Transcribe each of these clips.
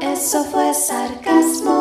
Eso fue sarcasmo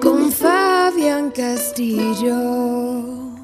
con Fabián Castillo.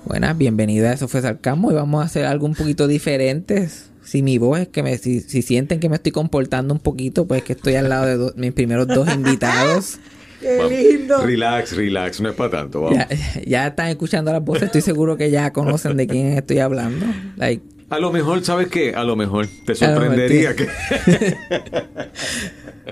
Buenas, bienvenidas. Eso fue Sarcasmo y vamos a hacer algo un poquito diferente. Si mi voz es que me, si, si sienten que me estoy comportando un poquito, pues que estoy al lado de do- mis primeros dos invitados. Qué Vamos. lindo. Relax, relax, no es para tanto. Vamos. Ya, ya están escuchando las voces, estoy seguro que ya conocen de quién estoy hablando. Like, A lo mejor, ¿sabes qué? A lo mejor te A lo mejor sorprendería que.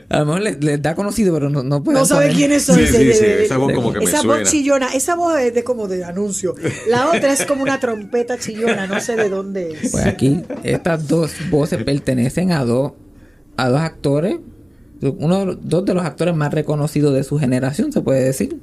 a lo mejor les, les da conocido, pero no, no No sabe quiénes son. Sí, de- sí, de- sí, de- esa voz como que me esa suena. voz chillona. Esa voz es de como de anuncio. La otra es como una trompeta chillona. No sé de dónde es. Pues aquí estas dos voces pertenecen a dos a dos actores, uno dos de los actores más reconocidos de su generación, se puede decir.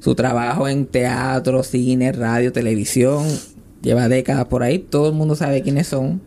Su trabajo en teatro, cine, radio, televisión, lleva décadas por ahí, todo el mundo sabe quiénes son.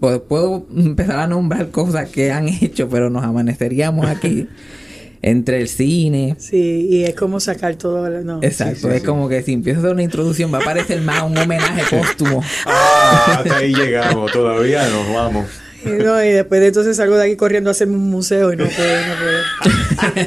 Puedo, puedo empezar a nombrar cosas que han hecho, pero nos amaneceríamos aquí entre el cine. Sí, y es como sacar todo. No. Exacto, sí, es sí. como que si empiezo a hacer una introducción va a parecer más un homenaje póstumo. Ah, hasta ahí llegamos, todavía nos vamos. Y, no, y después de entonces salgo de aquí corriendo a hacerme un museo y no puedo, no puedo.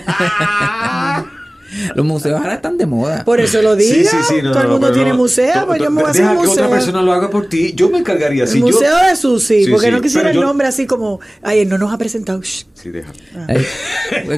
Los museos ahora están de moda. Por eso lo digo. Sí, sí, sí, no, todo el mundo tiene no. museo, pues yo to- me voy a hacer Deja un que museo. otra persona lo haga por ti. Yo me encargaría. El Si yo- museo de Susi, Sí, porque sí, no quisiera el yo- nombre así como, ay, él no nos ha presentado. Shh. Sí, deja. Ay,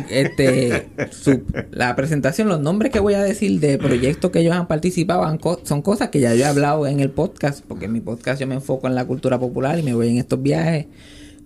este, su- la presentación, los nombres que voy a decir de proyectos que ellos han participado han co- son cosas que ya yo he hablado en el podcast, porque en mi podcast yo me enfoco en la cultura popular y me voy en estos viajes.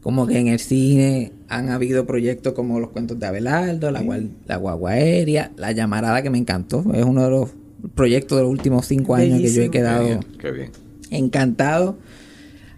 Como que en el cine han habido proyectos como Los Cuentos de Abelardo, La, Gual- la Guagua Aérea, La Llamarada que me encantó. Es uno de los proyectos de los últimos cinco años que yo he. Qué quedado bien, qué bien. encantado.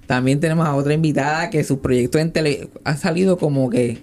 También tenemos a otra invitada que su proyecto en tele ha salido como que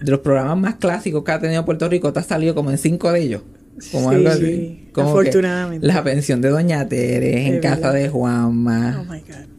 de los programas más clásicos que ha tenido Puerto Rico, te ha salido como en cinco de ellos. Como Sí, algo sí, así. Como que afortunadamente. La pensión de Doña Tere, en casa de Juanma, Oh my God.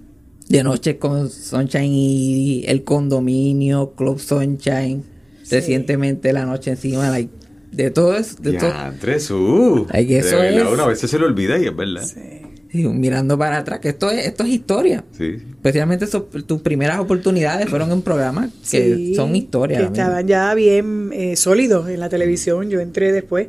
De noche con Sunshine y el condominio, Club Sunshine, recientemente la noche encima, like, de todo eso, de todo. Ya, Andrés, uh, de eso verdad, es- Una vez se le olvida y es verdad. Sí. Sí, mirando para atrás, que esto es, esto es historia. Especialmente esos- tus primeras oportunidades fueron en programas que Sí, son historia. Que estaban ya bien eh, sólidos en la televisión. Yo entré después.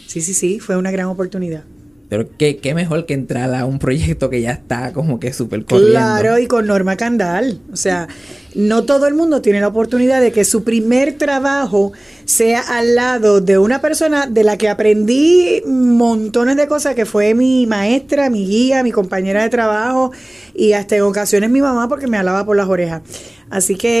Sí, sí, sí, fue una gran oportunidad. Pero qué, qué mejor que entrar a un proyecto que ya está como que súper corriendo. Claro, y con Norma Candal. O sea, no todo el mundo tiene la oportunidad de que su primer trabajo sea al lado de una persona de la que aprendí montones de cosas, que fue mi maestra, mi guía, mi compañera de trabajo y hasta en ocasiones mi mamá porque me hablaba por las orejas. Así que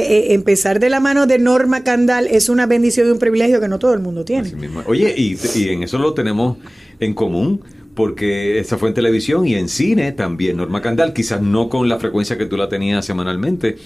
eh, empezar de la mano de Norma Candal es una bendición y un privilegio que no todo el mundo tiene. Así mismo. Oye, y, y en eso lo tenemos en común, porque esa fue en televisión y en cine también. Norma Candal, quizás no con la frecuencia que tú la tenías semanalmente,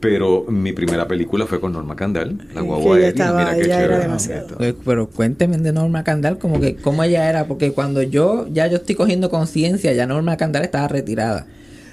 pero mi primera película fue con Norma Candal, La que Guagua ella Aérea. estaba- Mira qué ella era demasiado. Pero cuénteme de Norma Candal, como que cómo ella era, porque cuando yo ya yo estoy cogiendo conciencia, ya Norma Candal estaba retirada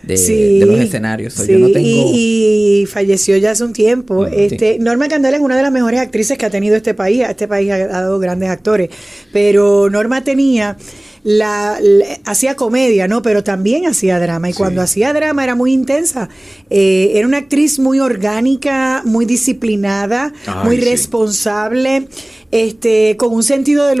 de, Sí, de los escenarios. So, sí, yo no tengo... y, y falleció ya hace un tiempo. Este, Norma Candela es una de las mejores actrices que ha tenido este país. Este país ha dado grandes actores. Pero Norma tenía la, la- hacía comedia, ¿no? Pero también hacía drama. Y Sí. cuando hacía drama era muy intensa. Eh, era una actriz muy orgánica, muy disciplinada, Ay, muy sí. responsable, este, con un sentido del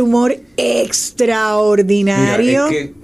humor extraordinario. Mira, es que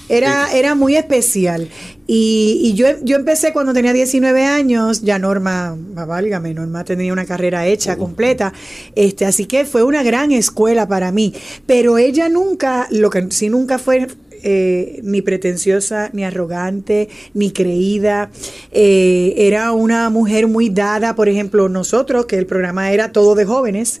Era, era muy especial. Y, y yo, yo empecé cuando tenía 19 años, ya Norma, válgame, Norma tenía una carrera hecha, completa. Este, así que fue una gran escuela para mí. Pero ella nunca, lo que sí nunca fue eh, ni pretenciosa, ni arrogante, ni creída. Eh, era una mujer muy dada, por ejemplo, nosotros, que el programa era todo de jóvenes.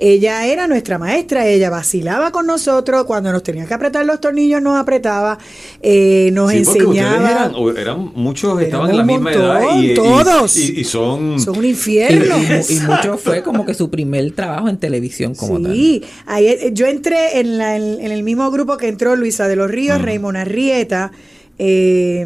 Ella era nuestra maestra, ella vacilaba con nosotros, cuando nos tenía que apretar los tornillos nos apretaba, eh, nos Sí, enseñaba. eran, o eran- muchos estaban en la misma edad montón, y, y- todos. y, y son, Son un infierno. y- y mucho fue como que su primer trabajo en televisión como tal. Sí, ahí, eh, yo entré en, la- en- en el mismo grupo que entró Luisa de los Ríos, Raymond Arrieta eh,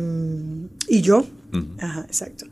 y yo. Ajá, exacto.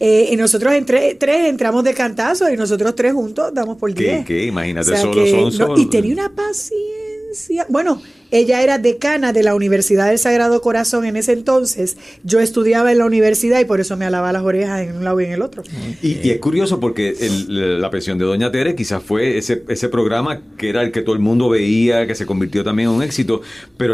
Eh, y nosotros entre, tres entramos de cantazo y nosotros tres juntos damos por ¿Qué, diez. qué? Imagínate, O sea solo que- son- no, y tenía una paciencia. Bueno, ella era decana de la Universidad del Sagrado Corazón en ese entonces. Yo estudiaba en la universidad y por eso me alaba las orejas en un lado y en el otro. Y, y es curioso porque el- la pensión de Doña Tere quizás fue ese, ese programa que era el que todo el mundo veía, que se convirtió también en un éxito, pero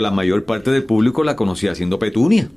la mayor parte del público la conocía siendo Petunia.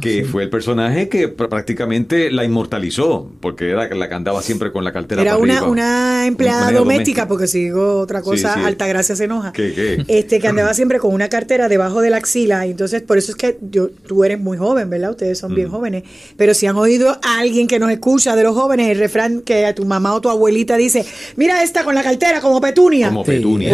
Que sí. fue el personaje que pr- prácticamente la inmortalizó, porque era la que andaba siempre con la cartera Era para una, arriba. una empleada doméstica, porque si digo otra cosa, Sí, sí. Altagracia se enoja. ¿Qué, qué? Este, que andaba siempre con una cartera debajo de la axila. Y entonces, por eso es que yo, tú eres muy joven, ¿verdad? Ustedes son Mm. bien jóvenes. Pero si han oído a alguien que nos escucha de los jóvenes, el refrán que a tu mamá o tu abuelita dice: Mira esta con la cartera como petunia. Como Petunia.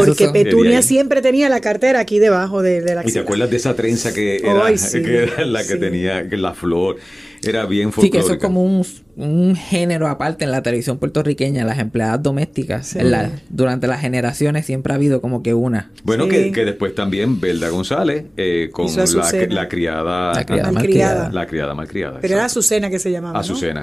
porque Petunia siempre tenía la cartera aquí debajo de, de la ¿Y te axila. acuerdas de esa trenza era, que era la que sí. tenía, que la flor? Era bien Sí, que eso es folclórica. como un, un género aparte en la televisión puertorriqueña, las empleadas domésticas. Sí. En la- durante las generaciones siempre ha habido como que una. Bueno, Sí. que, que después también Belda González eh, con la, criada. La criada malcriada. La criada malcriada. Pero era. Azucena que se llamaba. ¿no? Azucena,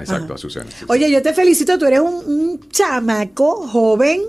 exacto, Ajá. Azucena. sí. Oye, yo te felicito, tú eres un, un chamaco joven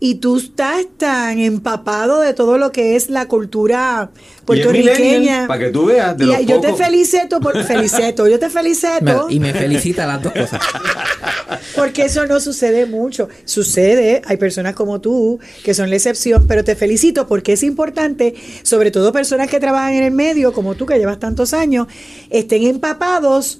y tú estás tan empapado de todo lo que es la cultura puertorriqueña. para que tú veas, de Y los yo te felicito por felicito, yo te felicito Me- y me felicita las dos cosas. porque eso no sucede mucho. Sucede, hay personas como tú que son la excepción, pero te felicito porque es importante, sobre todo personas que trabajan en el medio, como tú que llevas tantos años, estén empapados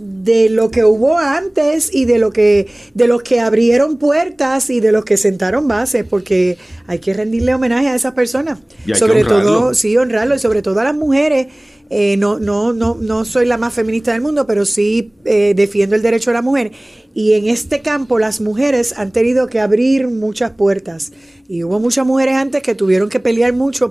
de lo que hubo antes y de lo que de los que abrieron puertas y de los que sentaron bases, porque hay que rendirle homenaje a esas personas. Y hay que sobre todo, sí, honrarlo y sobre todo las mujeres. Eh, no, no, no, no soy la más feminista del mundo, pero sí eh, defiendo el derecho de la mujer. Y en este campo las mujeres han tenido que abrir muchas puertas. Y hubo muchas mujeres antes que tuvieron que pelear mucho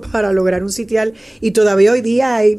para lograr un sitial. Y todavía hoy día hay,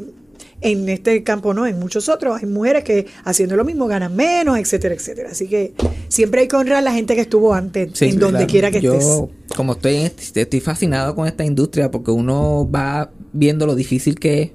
en este campo no, en muchos otros, hay mujeres que haciendo lo mismo ganan menos, etcétera, etcétera. Así que siempre hay que honrar a la gente que estuvo antes, Sí, en donde claro. quiera que Yo, estés. como estoy, estoy fascinado con esta industria porque uno va viendo lo difícil que es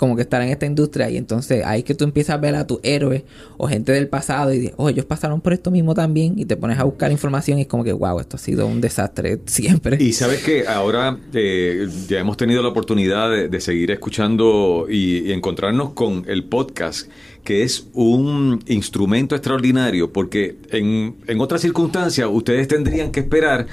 como que estar en esta industria y entonces ahí que tú empiezas a ver a tus héroes o gente del pasado y dices, oh, ellos pasaron por esto mismo también y te pones a buscar información y es como que, wow, esto ha sido un desastre siempre. Y sabes que ahora eh, ya hemos tenido la oportunidad de, de seguir escuchando y, y encontrarnos con el podcast, que es un instrumento extraordinario, porque en, en otras circunstancias ustedes tendrían que esperar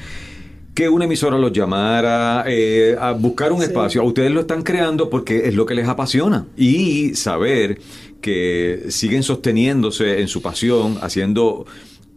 que una emisora los llamara eh, a buscar un espacio. A ustedes lo están creando porque es lo que les apasiona. Y saber que siguen sosteniéndose en su pasión, haciendo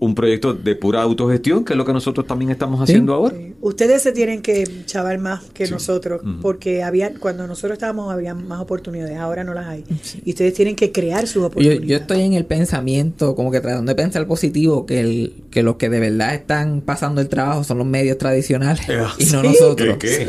un proyecto de pura autogestión, que es lo que nosotros también estamos haciendo ahora. Sí. Ustedes se tienen que chavar más que Sí. nosotros, porque había, cuando nosotros estábamos había más oportunidades, ahora no las hay. Y ustedes tienen que crear sus oportunidades. yo estoy en el pensamiento, como que tratando de pensar positivo, que, el, que los que de verdad están pasando el trabajo son los medios tradicionales Eh, y no sí. nosotros. ¿Qué, qué?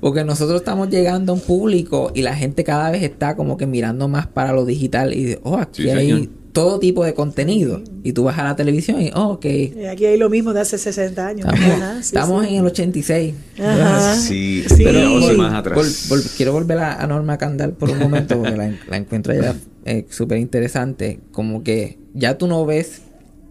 Porque nosotros estamos llegando a un público y la gente cada vez está como que mirando más para lo digital y dice, oh, aquí Sí, hay señor. Todo tipo de contenido. Y tú vas a la televisión y, oh, ok, Aquí hay lo mismo de hace 60 años. estamos, Ajá, sí, estamos sí. en el 86. Ajá. Sí, Sí. pero vol- más atrás. Vol- vol- quiero volver a, a Norma Candal por un momento porque la, la encuentro ya eh, súper interesante. Como que ya tú no ves,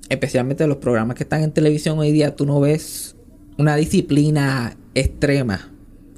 especialmente los programas que están en televisión hoy día, tú no ves una disciplina extrema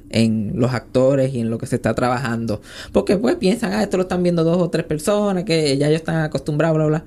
en los actores y en lo que se está trabajando. Porque pues piensan, ah, esto lo están viendo dos o tres personas, que ya ellos están acostumbrados, bla, bla.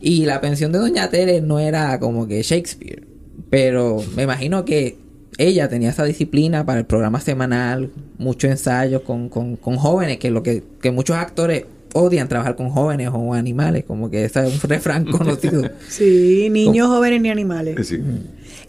Y la pensión de Doña Tere no era como que Shakespeare. Pero me imagino que ella tenía esa disciplina para el programa semanal, muchos ensayos con, con, con jóvenes, que lo que, que muchos actores odian trabajar con jóvenes o animales, como que ese es un refrán conocido. Sí, niños, jóvenes ni animales. Sí.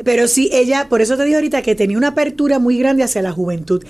Pero sí, ella, por eso te digo ahorita que tenía una apertura muy grande hacia la juventud.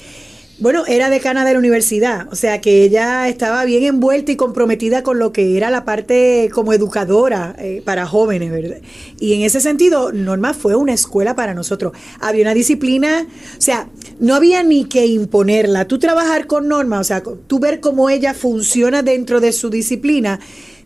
Bueno, era decana de la universidad, o sea que ella estaba bien envuelta y comprometida con lo que era la parte como educadora eh, para jóvenes, ¿verdad? Y en ese sentido, Norma fue una escuela para nosotros. Había una disciplina, o sea, no había ni que imponerla. Tú trabajar con Norma, o sea, tú ver cómo ella funciona dentro de su disciplina,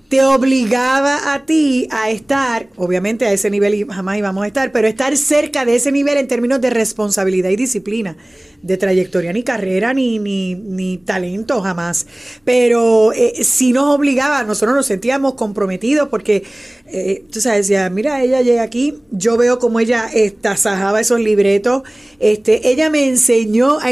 te obligaba a ti a estar, obviamente a ese nivel jamás íbamos a estar, pero estar cerca de ese nivel en términos de responsabilidad y disciplina, de trayectoria ni carrera ni, ni, ni talento jamás. Pero eh, sí nos obligaba, nosotros nos sentíamos comprometidos porque, eh, tú sabes, decía, mira, ella llega aquí, yo veo cómo ella tasajaba esos libretos, este, ella me enseñó a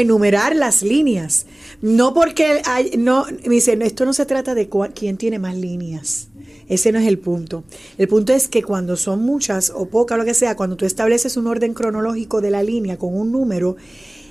enumerar las líneas. No porque hay, no, me dice, esto no se trata de cua- quién tiene más líneas. Ese no es el punto. El punto es que cuando son muchas o pocas, lo que sea, cuando tú estableces un orden cronológico de la línea con un número,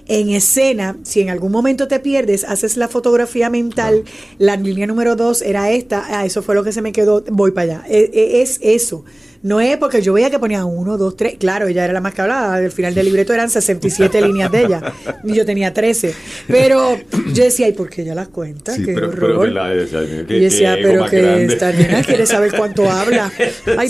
en escena, si en algún momento te pierdes, haces la fotografía mental, la línea número dos era esta, ah, eso fue lo que se me quedó, voy para allá. E- e- Es, eso. No es porque yo veía que ponía uno, dos, tres. Claro, ella era la más que hablaba. Al final del libreto eran 67 líneas de ella. Y yo tenía 13. Pero yo decía, ¿y por qué ella las cuenta? Sí, qué pero- horror. pero. Decía, y yo decía, qué pero que grande. esta nena quiere saber cuánto habla. Ay,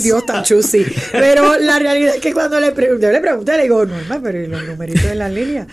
Dios, tan chusi. Pero la realidad es que cuando le pregunté, yo le pregunté, le digo, Norma, pero ¿y los numeritos en las líneas?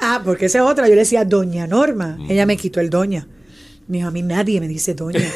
Ah, porque esa es otra. Yo le decía, Doña Norma. Ella me quitó el Doña. Me dijo, a mí nadie me dice Doña.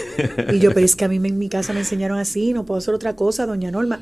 Y yo, pero es que a mí en mi casa me enseñaron así, no puedo hacer otra cosa, Doña Norma.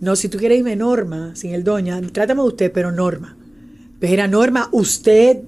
No, si tú quieres irme Norma, sin el Doña, trátame de usted, pero Norma. Pues era Norma, usted.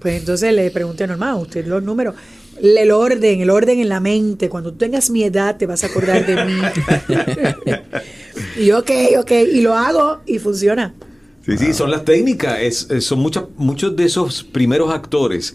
Pues entonces le pregunté a Norma, usted los números. El orden, el orden en la mente. Cuando tú tengas mi edad, te vas a acordar de mí. y yo, ok, ok. Y lo hago y funciona. Sí, sí, son las técnicas. Es, son muchas, muchos de esos primeros actores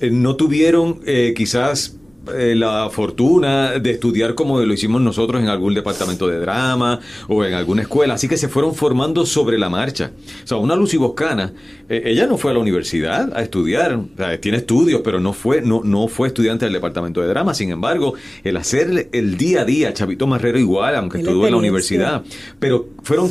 no tuvieron eh, quizás eh, la fortuna de estudiar como lo hicimos nosotros en algún departamento de drama o en alguna escuela, así que se fueron formando sobre la marcha. O sea, una Lucy Boscana, eh, ella no fue a la universidad a estudiar, o sea, tiene estudios, pero no fue, no, no fue estudiante del departamento de drama. Sin embargo, el hacer el día a día, Chavito Marrero igual, aunque Es la estudió en la universidad, pero fueron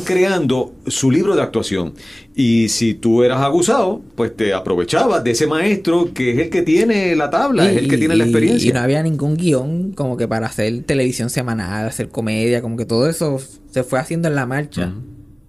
creando su libro de actuación. Y si tú eras abusado, pues te aprovechabas de ese maestro que es el que tiene la tabla, es el que tiene la experiencia. Y no había ningún guion como que para hacer televisión semanal, hacer comedia, como que todo eso se fue haciendo en la marcha.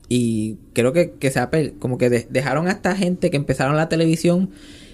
Y creo que, que se como que de- dejaron a esta gente que empezaron la televisión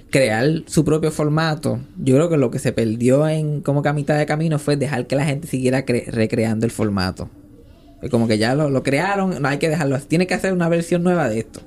crear su propio formato. Yo creo que lo que se perdió en como que a mitad de camino fue dejar que la gente siguiera cre- recreando el formato. Como que ya lo, lo crearon, no hay que dejarlo. Tiene que hacer una versión nueva de esto.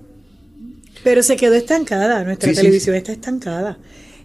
Pero se quedó estancada, nuestra Sí, sí, televisión está estancada.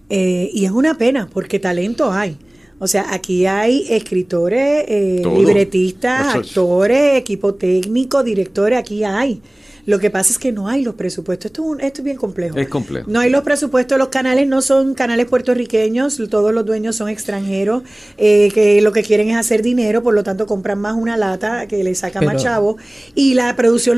Eh, y es una pena, porque talento hay. O sea, aquí hay escritores, eh, libretistas, actores, equipo técnico, directores, aquí hay. Lo que pasa es que no hay los presupuestos. Esto es, un- esto es bien complejo. Es complejo. No hay los presupuestos, los canales no son canales puertorriqueños, todos los dueños son extranjeros, eh, que lo que quieren es hacer dinero, por lo tanto compran más una lata que le saca más chavo, y la producción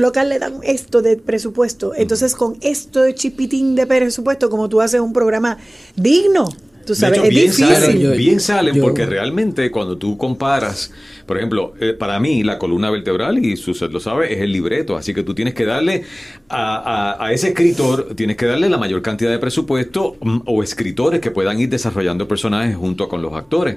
local le dan esto de presupuesto. Entonces, con esto de chipitín de presupuesto, como tú haces un programa digno, tú sabes, hecho, es bien difícil. salen, bien salen yo- porque realmente cuando tú comparas, por ejemplo, eh, para mí la columna vertebral, y usted lo sabe, es el libreto, así que tú tienes que darle a, a- ese escritor, tienes que darle la mayor cantidad de presupuesto mm, o escritores que puedan ir desarrollando personajes junto con los actores.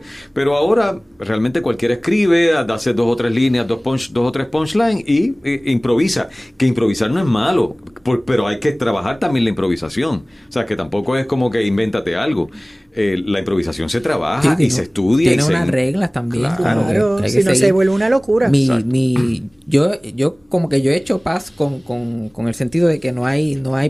Pero ahora realmente cualquiera escribe, hace dos o tres líneas, dos, punch, dos o tres punchlines y, eh, improvisa. Que improvisar no es malo, por- pero hay que trabajar también la improvisación. O sea, que tampoco es como que invéntate algo. Eh, la improvisación se trabaja Sí, y se estudia. Tiene y se- unas reglas también. Claro. Claro, si no se vuelve una locura. Mi, mi, yo, yo como que yo he hecho paz con, con, con el sentido de que no hay, no hay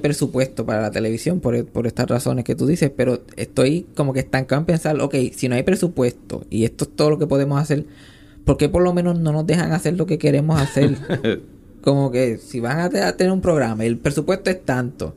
presupuesto para la televisión por, por estas razones que tú dices, pero estoy como que estancado en pensar, ok, si no hay presupuesto y esto es todo lo que podemos hacer, ¿por qué por lo menos no nos dejan hacer lo que queremos hacer? como que si van a, te- a tener un programa y el presupuesto es tanto,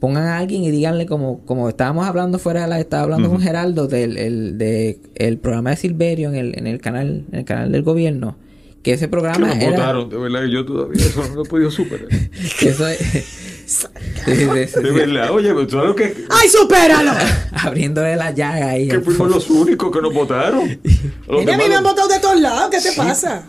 pongan a alguien y díganle como, como estábamos hablando fuera de la, estaba hablando con Geraldo del el, de, el programa de Silverio en el, en el canal, en el canal del gobierno. Que ese Que programa nos era. votaron, de verdad que yo todavía eso no lo he podido superar. que eso es- Sí, sí, sí, sí. De verdad, oye, pero tú sabes que, ¡Ay, supéralo! Abriéndole la llaga ahí. que fuimos los únicos que nos votaron. Los Mira, a mí me han votado de todos lados. ¿Qué te pasa?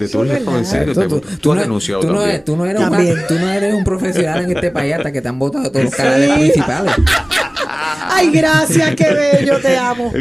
De todos lados, en serio. Tú, te- tú- tú tú has no, renunciado tú no también. eres, tú no eres un- También. tú no eres un profesional en este país hasta que te han votado todos los canales principales. Ay, gracias, qué bello, te amo.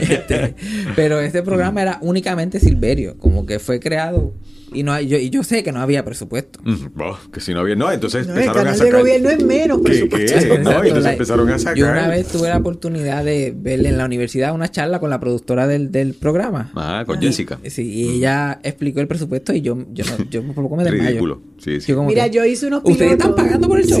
Este, pero este programa era únicamente Silverio, como que fue creado y no hay- yo, y yo sé que no había presupuesto. Mm, bah, que si no había. No, entonces No, el empezaron a canal de sacar. gobierno es menos ¿Qué, presupuesto. qué? No, y Exacto, entonces la- empezaron a sacar. Yo una vez tuve la oportunidad de ver en la universidad una charla con la productora del, del programa. Ah, con Jessica. Sí, y ella explicó el presupuesto y yo, yo, no, yo por poco me desmayo. Ridículo. Sí, sí. Yo como Mira, que, yo hice unos ¿Ustedes están pilotos. pagando por el show?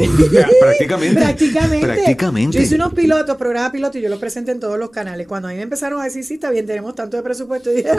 Prácticamente. Prácticamente. Prácticamente. Yo hice unos pilotos, programas pilotos, y yo los presenté en todos los canales. Cuando a mí me empezaron a decir, sí, está bien, tenemos tanto de presupuesto, y dije,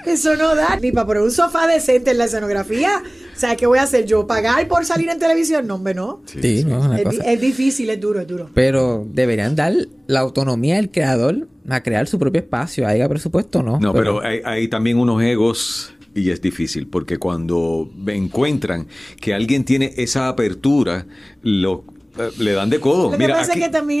eso no da ni para poner un sofá decente en la escenografía. O sea, ¿qué voy a hacer yo? ¿Pagar por salir en televisión? No, hombre, no. Sí, no es una Es, di- cosa. es difícil, es duro, es duro. Pero deberían dar la autonomía al creador a crear su propio espacio. Haya presupuesto o no. No, pero hay, hay también unos egos y es difícil porque cuando encuentran que alguien tiene esa apertura, lo, eh, le dan de codo. Lo que Mira, pasa aquí- es que también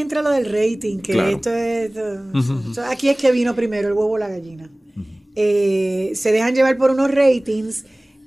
entra lo del rating, que Claro. esto es... esto- aquí es que vino primero el huevo o la gallina. Eh, se dejan llevar por unos ratings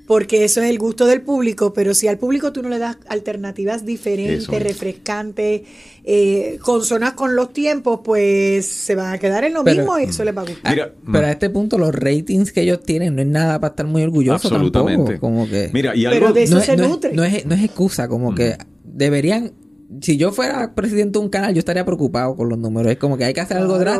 porque eso es el gusto del público, pero si al público tú no le das alternativas diferentes, Eso refrescantes, eh, consonas con los tiempos, pues se van a quedar en lo Pero- mismo y eso les va a gustar. Mira, Pero a este punto los ratings que ellos tienen no es nada para estar muy orgulloso absolutamente. tampoco. Como que Mira, y Pero algo. de eso no, es, se no es- nutre. no es, no es excusa, como que deberían, si yo fuera presidente de un canal, yo estaría preocupado con los números. Es como que hay que hacer algo Claro.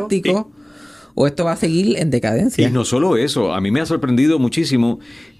drástico o esto va a seguir en decadencia. Y no solo eso, a mí me ha sorprendido muchísimo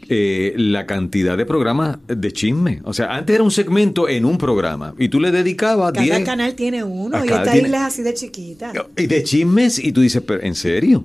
eh, la cantidad de programas de chisme. O sea, antes era un segmento en un programa y tú le dedicabas Cada 10 canal tiene uno y esta tiene- isla es así de chiquita. y de chismes y tú dices, pero ¿en serio?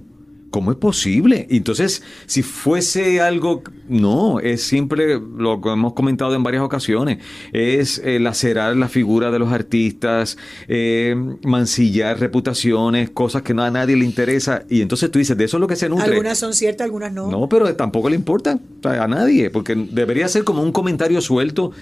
¿Cómo es posible? Entonces, si fuese algo, no, es siempre lo que hemos comentado en varias ocasiones, es eh, lacerar la figura de los artistas, eh, mancillar reputaciones, cosas que no a nadie le interesa. Y entonces tú dices, de eso es lo que se nutre. Algunas son ciertas, algunas no. No, pero tampoco le importa a nadie, porque debería ser como un comentario suelto,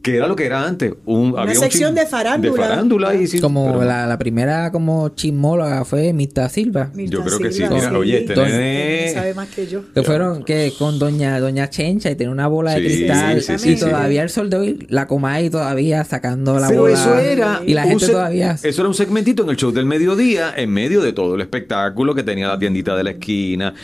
que era lo que era antes. Un, Una había un sección chin- de farándula. De farándula y sí, como pero- la, la primera como chismóloga fue Mita Silva. Mirta Yo creo que sí. Mira, oye, este nene- sabe más que yo. Que fueron que con doña doña Chencha y tenía una bola de Sí, cristal sí, y sí, sí. todavía el sol de hoy la Comay todavía sacando la Pero bola eso era. y la un gente se- todavía Eso era un segmentito en el show del mediodía, en medio de todo el espectáculo que tenía la tiendita de la esquina,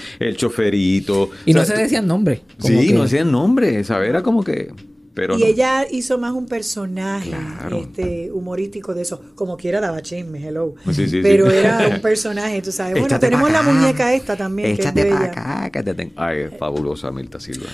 el choferito. y O no se decían nombre. como Sí, que- no decían nombre, ¿sabes? Era como que. Pero y no. ella hizo más un personaje Claro. este, humorístico de eso. Como quiera daba chisme, hello. Sí, sí, Pero sí. era un personaje, tú sabes. Bueno, Échate tenemos la muñeca esta también, Échate que es para acá, que te ten- Ay, es fabulosa Milta Silva.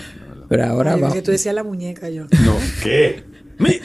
Pero ahora Ay, va. que tú decías la muñeca yo. No, ¿qué? Mi-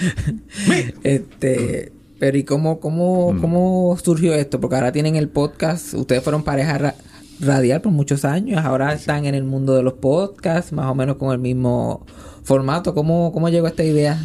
mi- Este, pero ¿y cómo, cómo, Mm. cómo surgió esto? Porque ahora tienen el podcast, ustedes fueron pareja radial por muchos años, ahora están en el mundo de los podcasts, más o menos con el mismo formato. ¿Cómo, cómo llegó esta idea?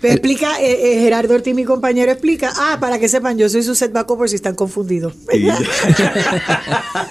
Pero explica, eh, eh, Gerardo Ortiz, mi compañero, explica. Ah, para que sepan, yo soy su setback por si están confundidos.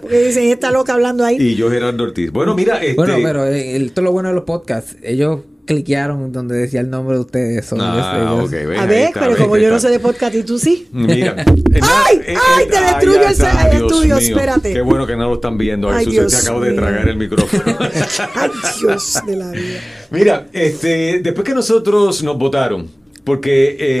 Porque dicen, está loca hablando ahí. y yo, Gerardo Ortiz. Bueno, mira, este. Bueno, pero eh, el- esto es lo bueno de los podcasts. Ellos cliquearon donde decía el nombre de ustedes. Ah, ellos- ok, ven, A ver, está, pero ven, como yo no sé de podcast y tú sí. Mira. ¡Ay! ¡Ay! Te destruyo ay, el está, el estudio, mío. espérate. Qué bueno que no lo están viendo. Ay, Jesús, Dios se acabo de tragar el micrófono. Ay, Dios de la vida. Mira, este, después que nosotros nos votaron, porque... eh,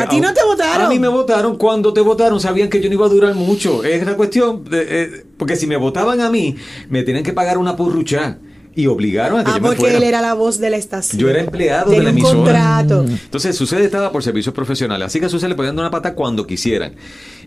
¿A ti no te votaron? A mí me votaron. Cuando te votaron sabían que yo no iba a durar mucho. Es la cuestión, de, eh, porque si me votaban a mí, me tenían que pagar una purrucha. Y obligaron a que Ah, yo me porque fuera. él era la voz de la estación. Yo era empleado de Tenía la un emisora. contrato. Entonces, Sucede estaba por servicios profesionales. Así que a Sucede le podían dar una pata cuando quisieran.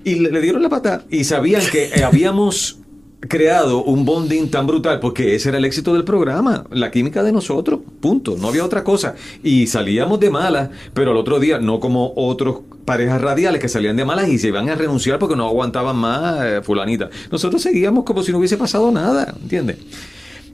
Y le, le dieron la pata y sabían que eh, habíamos creado un bonding tan brutal porque ese era el éxito del programa, la química de nosotros, punto, no había otra cosa. Y salíamos de malas, pero al otro día, no como otros parejas radiales que salían de malas y se iban a renunciar porque no aguantaban más eh, fulanita. Nosotros seguíamos como si no hubiese pasado nada, ¿entiendes?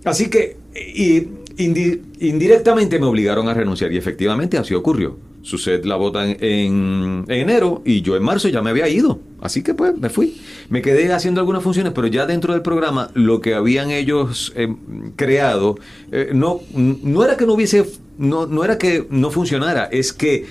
Así que y, indi- indirectamente me obligaron a renunciar y efectivamente así ocurrió. Suced la votan en, en enero y yo en marzo ya me había ido. Así que pues me fui. Me quedé haciendo algunas funciones, pero ya dentro del programa lo que habían ellos eh, creado eh, no, no era que no hubiese, no, no era que no funcionara, es que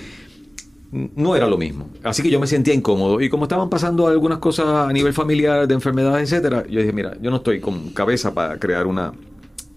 no era lo mismo. Así que yo me sentía incómodo. Y como estaban pasando algunas cosas a nivel familiar, de enfermedades, etcétera, yo dije, mira, yo no estoy con cabeza para crear una.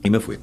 Y me fui.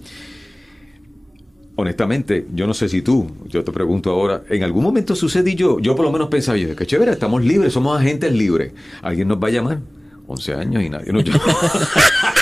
Honestamente, yo no sé si tú, yo te pregunto ahora, en algún momento sucedí yo, yo por lo menos pensaba, yo, qué chévere, estamos libres, somos agentes libres. ¿Alguien nos va a llamar? 11 años y nadie nos llama.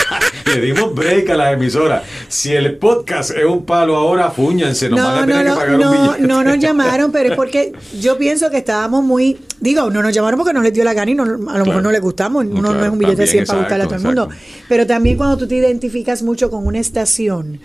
Le dimos break a las emisoras. Si el podcast es un palo ahora, fúñanse, nos van a tener que pagar no, un billete. no nos llamaron, pero es porque yo pienso que estábamos muy. Digo, no nos llamaron porque no les dio la gana y no- a lo mejor no les gustamos. Uno no es un billete de también, 100 para gustarle a todo el mundo. Pero también cuando tú te identificas mucho con una estación.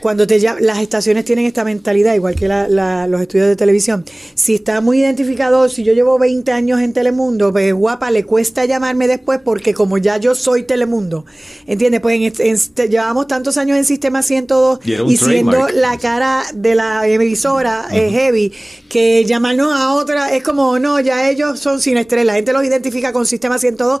Cuando te llam- las estaciones tienen esta mentalidad, igual que la- la- los estudios de televisión, si está muy identificado, si yo llevo 20 años en Telemundo, pues guapa, le cuesta llamarme después porque como ya yo soy Telemundo, ¿entiendes? Pues en est- en este- llevamos tantos años en Sistema 102 Y y siendo trademark. la cara de la emisora eh, heavy, que llamarnos a otra es como, no, ya ellos son sin estrés, la gente los identifica con Sistema 102,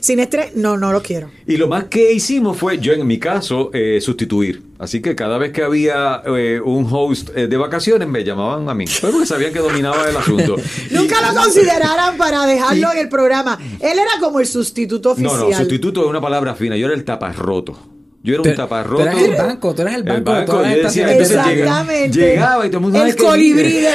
sin estrés, no, no los quiero. Y lo más que hicimos fue, yo en mi caso, eh, sustituir. Así que cada vez que había eh, un host eh, de vacaciones, me llamaban a mí. Porque sabían que dominaba el asunto. Nunca Y- lo consideraran para dejarlo en el programa. Él era como el sustituto No, oficial. no, sustituto es una palabra fina. Yo era el taparroto. Yo era un taparroto. tú eras el banco, tú eras el banco de todas yo decía, Exactamente. llegaba y todo el mundo El "Ay, qué colibrí lindo". de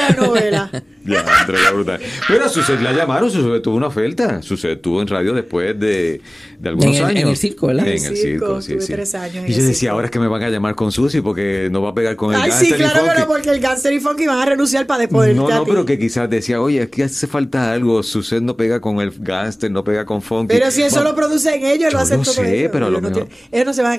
la novela. Ya, Andrea, qué brutal. Pero a Suced la llamaron, Suced tuvo una oferta. Suced estuvo en radio después de, de algunos En el- años. en el circo, ¿verdad? En el circo, sí, tuve sí. tres años Y yo decía, ahora es que me van a llamar con Susi porque no va a pegar con el Ay, sí, y claro que Funky. no, porque el Gangster y Funky van a renunciar para después No, no, pero que quizás decía, oye, aquí hace falta algo. Suced no pega con el Gangster, no pega con Funky. Pero si eso Vamos. lo producen ellos, lo hacen todo sé, ellos. pero a lo ellos, no mejor- tienen- ellos no se van a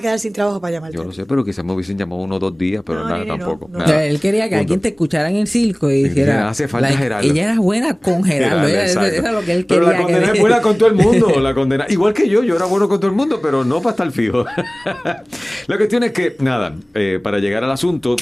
quedar sin trabajo para llamarte. Yo lo sé, pero quizás me hubiesen llamado uno o dos días, pero No, nada, nene, no, tampoco. no. O nada. sea, él quería que Punto. alguien te escuchara en el circo y Y dijera. dijera, "Hace falta like, Gerardo". ella era buena con Gerardo. Es lo que él Pero quería. la condena que- es buena con todo el mundo. La condena, igual que yo, yo era bueno con todo el mundo, pero no para estar fijo. la cuestión es que, nada, eh, para llegar al asunto,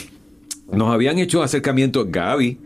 nos habían hecho acercamiento Gaby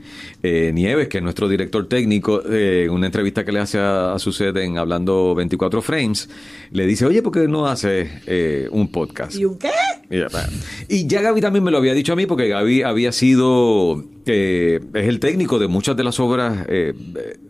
eh, Nieves, que es nuestro director técnico, eh, en una entrevista que le hace a, a su sede en Hablando 24 Frames, le dice, oye, ¿por qué no hace eh, un podcast? ¿Y un qué? Y ya, va. Y ya Gaby también me lo había dicho a mí porque Gaby había sido, eh, es el técnico de muchas de las obras eh,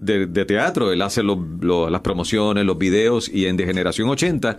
de, de teatro. Él hace los- los- las promociones, los videos y en De Generación 80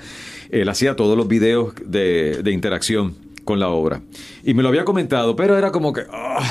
él hacía todos los videos de, de interacción con la obra. Y me lo había comentado, pero era como que, ah,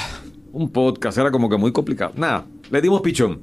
un podcast, era como que muy complicado. Nada, le dimos pichón.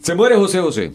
Se muere José José.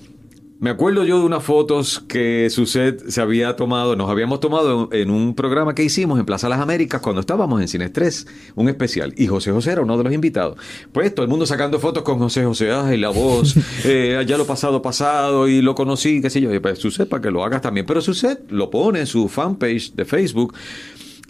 Me acuerdo yo de unas fotos que Suced se había tomado, nos habíamos tomado en, un programa que hicimos en Plaza Las Américas cuando estábamos en Cine Estrés, un especial. Y José José era uno de los invitados. Pues todo el mundo sacando fotos con José José, ay, la voz, eh, ya lo pasado, pasado, y lo conocí, qué sé yo. Y pues Suced para que lo hagas también. Pero Suced lo pone en su fanpage de Facebook.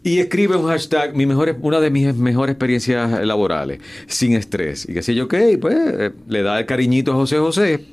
Y escribe un hashtag, mi mejor, una de mis mejores experiencias laborales, sin estrés. Y qué sé yo y pues eh, le da el cariñito a José José.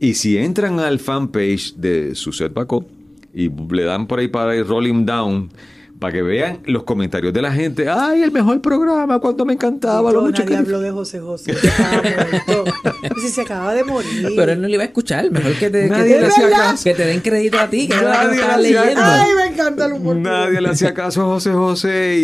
Y si entran al fanpage de Suset Bacó y le dan por ahí para ir rolling down, para que vean los comentarios de la gente, ay, el mejor programa, cuánto me encantaba, lo No, mucho nadie que... habló de José José. Se acaba. Pues si se acaba de morir. Pero él no le iba a escuchar. Mejor que te, que Nadie te- le hacía que caso. te den crédito a ti, que no Nadie lo le hacía. Ay, me encanta el humor. Nadie le hacía caso a José José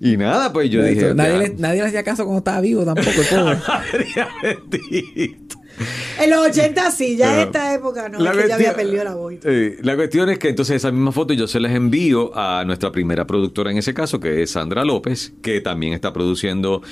y, y nada, pues yo dije... nadie, le, nadie le hacía caso cuando estaba vivo tampoco, bendita. En los 80 sí, ya en esta época no, La es que ya había cuestión- perdido la voz. Eh, la cuestión es que entonces esa misma foto yo se las envío a nuestra primera productora en ese caso, que es Sandra López, que también está produciendo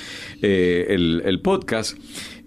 eh, el, el podcast.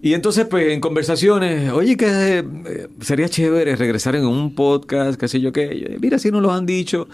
Y entonces, pues, en conversaciones, oye, que eh, sería chévere regresar en un podcast, qué sé yo qué. Mira, si nos lo han dicho.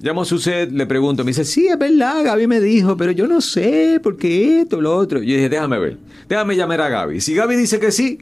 Llamo a Suced, le pregunto, me dice, sí, es verdad, Gaby me dijo, pero yo no sé, por qué esto, lo otro. Yo dije, déjame ver, déjame llamar a Gaby. Si Gaby dice que sí,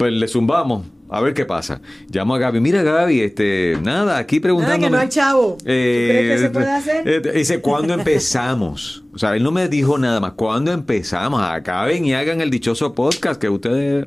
pues le zumbamos, a ver qué pasa. Llamo a Gaby, mira Gaby, este, nada, aquí preguntando. que no hay chavo. ¿Tú crees que se puede hacer? dice, ¿cuándo empezamos? Sea, él no me dijo nada más. Cuando empezamos, acaben y hagan el dichoso podcast que ustedes...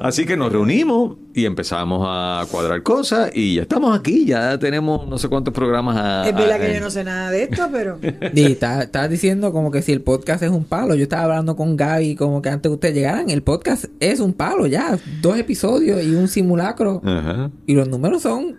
Así que nos reunimos y empezamos a cuadrar cosas y ya estamos aquí, ya tenemos no sé cuántos programas a... Es verdad a- que yo no sé nada de esto, pero... Y está- estabas diciendo como que si el podcast es un palo. Yo estaba hablando con Gaby como que antes de ustedes llegaran, el podcast es un palo ya. Dos episodios y un simulacro. Ajá. Y los números son...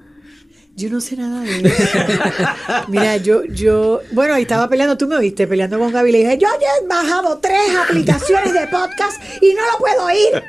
Yo no sé nada de eso. Mira, yo, yo, bueno, ahí estaba peleando, tú me oíste peleando con Gaby. Le dije, yo ya he bajado tres aplicaciones de podcast y no lo puedo oír.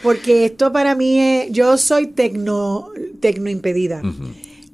Porque esto para mí es, yo soy tecno, tecno impedida.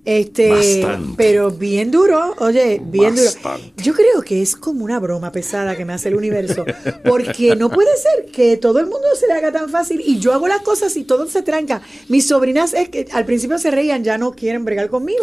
Este, Bastante. pero bien duro, oye, bien Bastante. duro. Yo creo que es como una broma pesada que me hace el universo, porque no puede ser que todo el mundo se le haga tan fácil y yo hago las cosas y todo se tranca. Mis sobrinas es que al principio se reían, ya no quieren bregar conmigo.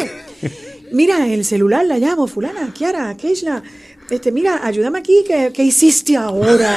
Mira, el celular la llamo, fulana, Kiara, Keishla, este, mira, ayúdame aquí, ¿qué, qué hiciste ahora?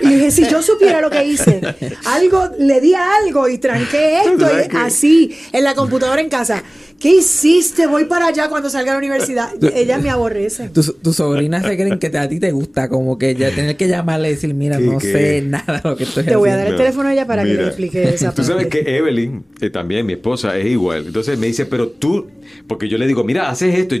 Y dije, si yo supiera lo que hice, algo, le di a algo y tranqué esto, ¿Sabes y qué? así, en la computadora en casa. ¿Qué hiciste? Voy para allá cuando salga a la universidad. Ellas me aborrecen. Tus sobrinas se creen que te- a ti te gusta, como que ya tener que llamarle y decir, mira, ¿Qué, no qué? sé nada de lo que estoy Te voy a dar haciendo. el teléfono a ella para que le explique esa Tú sabes que Evelyn, eh, también mi esposa, es igual. Entonces me dice, pero tú, porque yo le digo, mira, haces esto y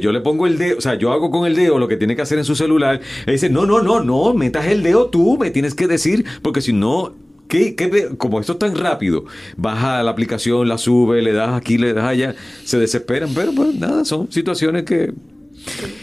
yo le pongo el dedo, o sea, yo hago con el dedo lo que tiene que hacer en su celular. Ella dice, no, no, no, no, metas el dedo tú, me tienes que decir, porque si no, ¿qué, qué como esto es tan rápido, baja la aplicación, la sube, le das aquí, le das allá, se desesperan, pero pues nada, son situaciones que...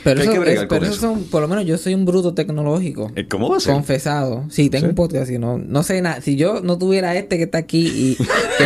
Pero, eso, que bregar es- pero con eso eso. son, por lo menos yo soy un bruto tecnológico. eh, ¿Cómo va a ser? Confesado. Sí, tengo ¿Sí? un podcast y no, no sé nada. Si yo no tuviera este que está aquí y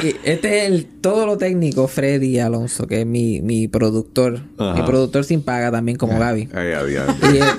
que- este es el todo lo técnico, Freddy Alonso, que es mi, mi productor. Ajá. Mi productor sin paga también como Gaby. Ay, ay, ay. Y, este,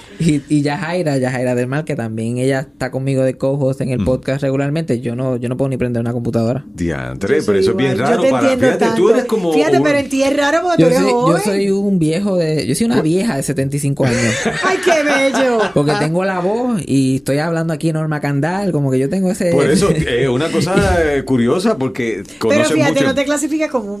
y, y Yajaira, Yajaira del Mal, que también ella está conmigo de co-host en el podcast regularmente. Yo no, yo no puedo ni prender una computadora. Diantre, Yo pero eso es bien raro. Yo te para, entiendo fíjate, tú tanto. eres como... Fíjate, un- pero en ti es raro porque Yo tú eres soy, yo joven. soy un viejo de... Yo soy una vieja de 75 años. Ay, qué bello. Porque Ah, tengo la voz y estoy hablando aquí Norma Candal, como que yo tengo ese... Por eso, es una cosa eh, curiosa porque Pero fíjate, mucho. no te clasificas como un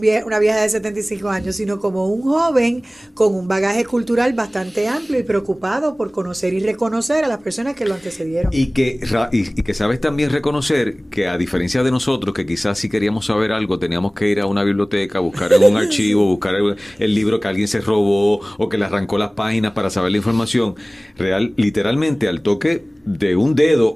vie- una vieja de 75 años, sino como un joven con un bagaje cultural bastante amplio y preocupado por conocer y reconocer a las personas que lo antecedieron. Y que, y, y que sabes también reconocer que a diferencia de nosotros, que quizás si queríamos saber algo teníamos que ir a una biblioteca, buscar en un archivo, buscar el, el libro que alguien se robó o que le arrancó las páginas para saber la información, real, literalmente al toque de un dedo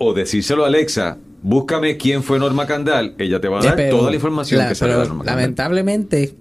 o decírselo a Alexa, búscame quién fue Norma Candal, ella te va a dar Pero toda la información la- que sale de Norma Candal. lamentablemente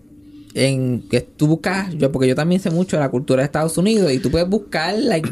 en que tú buscas yo porque yo también sé mucho de la cultura de Estados Unidos y tú puedes buscar like,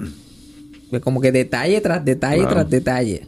como que detalle tras detalle Claro. tras detalle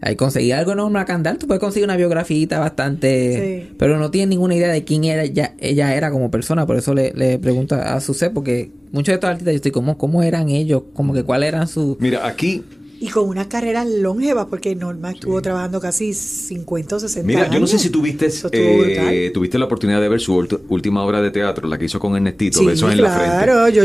Ahí conseguir algo en Norma Candal, tú puedes conseguir una biografía bastante... Sí. Pero no tienes ninguna idea de quién era ella, ella era como persona. Por eso le, le pregunto a Sucé, porque muchos de estos artistas yo estoy como, ¿cómo eran ellos? Como que cuáles eran sus... Mira, aquí Y con una carrera longeva, porque Norma estuvo trabajando casi 50 o 60 Mira, años. yo no sé si tuviste, eh, tuviste la oportunidad de ver su última obra de teatro, la que hizo con Ernestito, Sí, Besos en la frente. claro, yo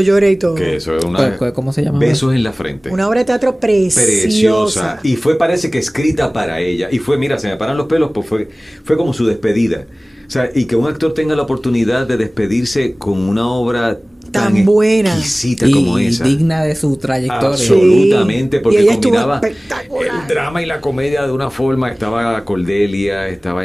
lloré y todo. Que eso es una... ¿Cuál- cuál- cómo se llama? Besos en la frente. Una obra de teatro preciosa. Preciosa. Y fue, parece que escrita para ella. Y fue, mira, se me paran los pelos, pues fue, fue como su despedida. O sea, y que un actor tenga la oportunidad de despedirse con una obra tan, Tan buena. exquisita y, como y esa. digna de su trayectoria. Absolutamente, Sí. porque combinaba el drama y la comedia de una forma. Estaba Cordelia, estaba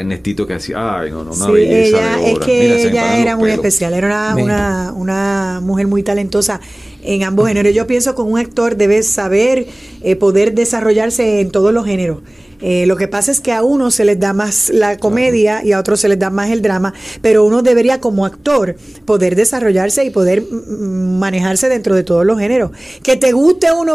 Ernestito que hacía, ay, no, no, una Sí, belleza ella, de es obra. que Mira, ella era muy especial, era una, una mujer muy talentosa en ambos géneros. Yo pienso que un actor debe saber eh, poder desarrollarse en todos los géneros. Eh, lo que pasa es que a uno se les da más la comedia y a otros se les da más el drama, pero uno debería como actor poder desarrollarse y poder mm, manejarse dentro de todos los géneros. Que te guste uno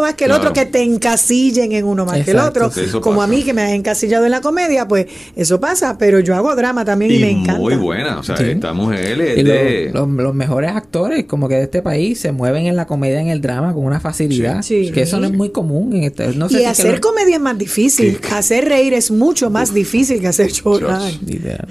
más que el Claro. otro, que te encasillen en uno más que el otro, como a mí que me has encasillado en la comedia, pues eso pasa, pero yo hago drama también y, Y me encanta. muy buena, o sea, Sí. esta mujer es Y lo- de... los, los mejores actores como que de este país se mueven en la comedia en el drama con una facilidad Sí. Sí. que eso no es muy común en este no sé y si que hacer lo- comedia es más difícil. ¿Qué? Hacer hacer reír es mucho más difícil que hacer llorar.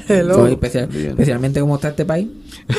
Hello. Especial- especialmente como está este país.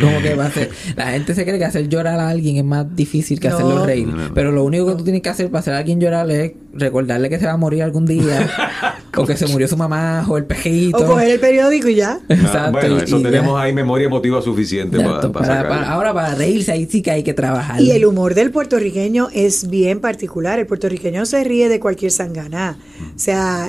como que va a ser. La gente se cree que hacer llorar a alguien es más difícil que No. hacerlo reír. No, no. Pero lo único que tú tienes que hacer para hacer a alguien llorar es recordarle que se va a morir algún día. o que se murió su mamá o el pejito. O coger el periódico y ya. Ah, Exacto, bueno, y- eso y ya. tenemos ahí memoria emotiva suficiente Exacto, para, para- ahora para reírse ahí sí que hay que trabajar. Y el humor del puertorriqueño es bien particular. El puertorriqueño se ríe de cualquier sanganá. O sea,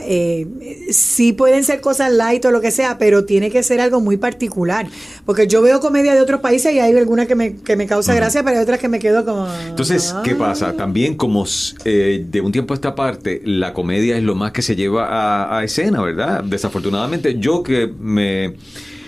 eh, sí pueden ser cosas light o lo que sea, pero tiene que ser algo muy particular. Porque yo veo comedia de otros países y hay alguna que me, que me causa gracia, pero hay otras que me quedo como... Entonces, ¿qué pasa? También como eh, de un tiempo a parte, la comedia es lo más que se lleva a, escena, ¿verdad? Desafortunadamente, yo que me,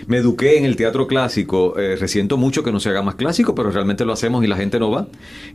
eduqué en el teatro clásico, eh, resiento mucho que no se haga más clásico, pero realmente lo hacemos y la gente no va.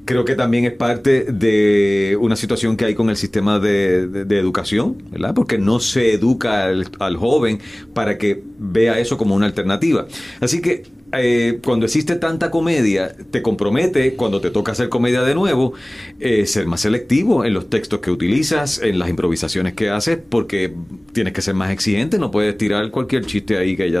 Creo que también es parte de una situación que hay con el sistema de educación, ¿verdad? Porque no se educa al, al joven para que vea eso como una alternativa. Así que eh, cuando existe tanta comedia, te compromete, cuando te toca hacer comedia de nuevo, eh, ser más selectivo en los textos que utilizas, en las improvisaciones que haces, porque tienes que ser más exigente, no puedes tirar cualquier chiste ahí que ya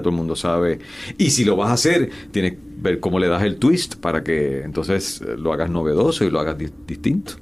todo el mundo sabe. Y si lo vas a hacer, tienes que ver cómo le das el twist para que entonces eh, lo hagas novedoso y lo hagas di- distinto.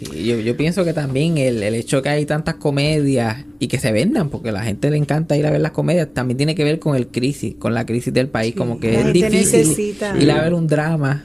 Sí, yo, yo pienso que también el, el hecho que hay tantas comedias y que se vendan, porque a la gente le encanta ir a ver las comedias, también tiene que ver con el crisis, con la crisis del país, como que la es gente difícil necesita- ir a ver un drama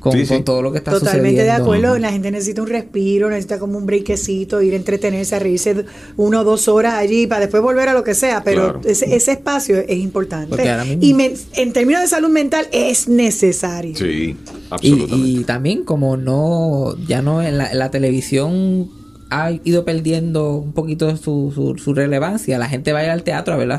con, Sí, sí. con todo lo que está Totalmente de sucediendo. acuerdo, la gente necesita un respiro, necesita como un breakcito, ir a entretenerse, a reírse una o dos horas allí para después volver a lo que sea, pero Claro. ese, ese espacio es importante. Y me- en términos de salud mental es necesario. Sí, Y, absolutamente. y también como no, ya no en la, en la televisión ha ido perdiendo un poquito su, su, su relevancia. La gente va a ir al teatro a ver a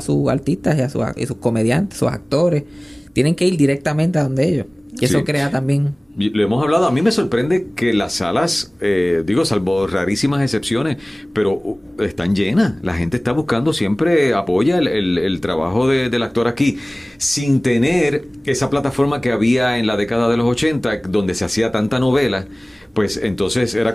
sus artistas y a sus, y sus comediantes, sus actores. Tienen que ir directamente a donde ellos. Y eso Sí. crea también Lo hemos hablado, a mí me sorprende que las salas, eh, digo, salvo rarísimas excepciones, pero uh, están llenas. La gente está buscando, siempre apoya el, el- el trabajo de- del actor aquí, sin tener esa plataforma que había en la década de los 80, donde se hacía tanta novela. Pues entonces era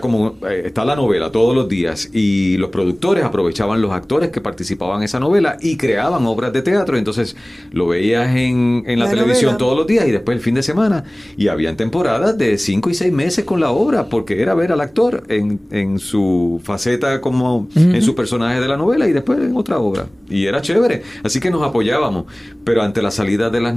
como, eh, está la novela todos los días y los productores aprovechaban los actores que participaban en esa novela y creaban obras de teatro. Entonces lo veías en, en la, La televisión novela. todos los días y después el fin de semana. Y habían temporadas de cinco y seis meses con la obra porque era ver al actor en, en su faceta como en su personaje de la novela y después en otra obra. Y era chévere. Así que nos apoyábamos. Pero ante la salida de las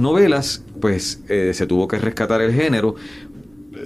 novelas, pues eh, se tuvo que rescatar el género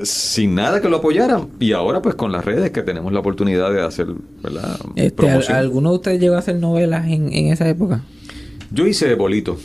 sin nada que lo apoyaran y ahora pues con las redes que tenemos la oportunidad de hacer ¿verdad? Este. ¿Alguno de ustedes llegó a hacer novelas en, en esa época? yo hice bolito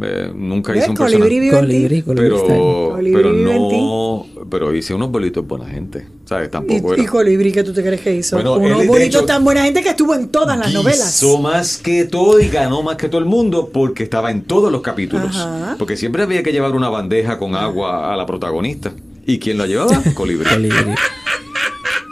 Eh, nunca hice un Colibrí. Colibrí, colibrí pero pero no pero hice unos bolitos buena gente sabes tampoco Y, y Colibrí, ¿qué tú te crees que hizo? Bueno, Unos hecho, tan buena gente que estuvo en todas las novelas. Hizo más que todo y ganó más que todo el mundo porque estaba en todos los capítulos. Ajá. Porque siempre había que llevar una bandeja con agua a la protagonista. ¿Y quién la llevaba? Colibrí. Colibrí.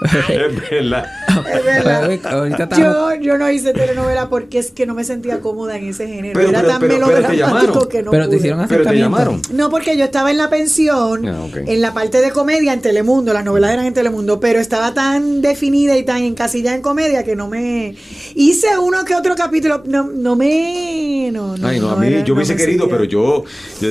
es verdad. Es verdad. Oye, ahorita estamos- Yo, yo no hice telenovela porque es que no me sentía cómoda en ese género. Pero- Era pero- tan pero- te melodramático que no Pero te hicieron Pero te acercamiento. llamaron. No, porque yo estaba en la pensión, Ah, en la parte de comedia en Telemundo, las novelas eran en Telemundo, pero estaba tan definida y tan encasillada en comedia que no me... Hice uno que otro capítulo, no, no me... No, no, Ay, no, a mí era- yo hubiese querido, sentía. pero yo, yo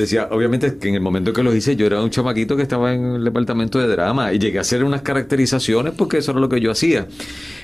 decía, obviamente que en el momento que lo hice, yo era un chamaquito que estaba en el departamento de drama y llegué a hacer unas caracterizaciones porque eso era lo que yo hacía.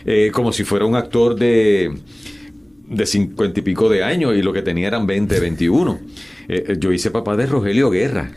Eh, como si fuera un actor de de cincuenta y pico de años y lo que tenía eran 20, 21. Eh, eh, yo hice papá de Rogelio Guerra.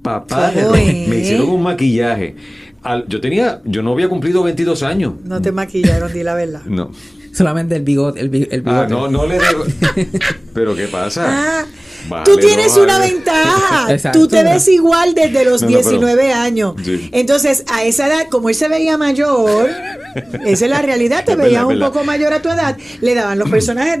Papá de ¿Cómo Rogelio. Me hicieron un maquillaje. Al- yo tenía, yo no había cumplido 22 años. No te maquillaron, di la verdad. No. Solamente el bigote. El, el bigote. Ah, no, no le debo. Pero ¿qué pasa? Ah, Vale, tú no tienes vale. una ventaja. Exacto. Tú te ves igual desde los No, no, pero- 19 años. Sí. Entonces, a esa edad, como él se veía mayor, esa es la realidad, te veías un poco mayor a tu edad, le daban los personajes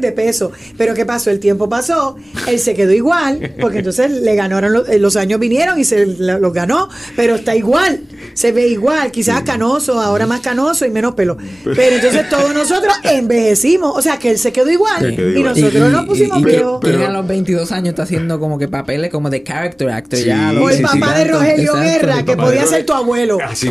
de peso. Pero ¿qué pasó? El tiempo pasó, él se quedó igual, porque entonces le ganaron, los, eh, los años vinieron y se los ganó, pero está igual. Se ve igual, quizás canoso, ahora más canoso y menos pelo. Pero entonces todos nosotros envejecimos, o sea que él se quedó igual Se quedó y igual. nosotros nos pusimos y- viejos. a los 22 años, está haciendo como que papeles como de character actor Sí, ya. o el sí, sí. papá de Rogelio exacto. Guerra, El que podía ser tu abuelo. Así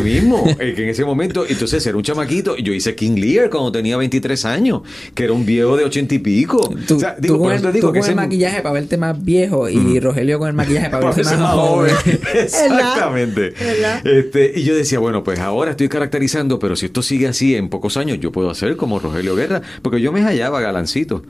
mismo, eh, que en ese momento, entonces era un chamaquito. y Yo hice King Lear cuando tenía 23 años, que era un viejo de 80 y pico. Tú, O sea, tú digo, con por el, eso te tú digo con que el ese- maquillaje para verte más viejo y Rogelio con el maquillaje para para verse verse más joven. Exactamente. ¿Verdad? Este, y yo decía, bueno, pues ahora estoy caracterizando, pero si esto sigue así en pocos años, yo puedo hacer como Rogelio Guerra, porque yo me hallaba galancito.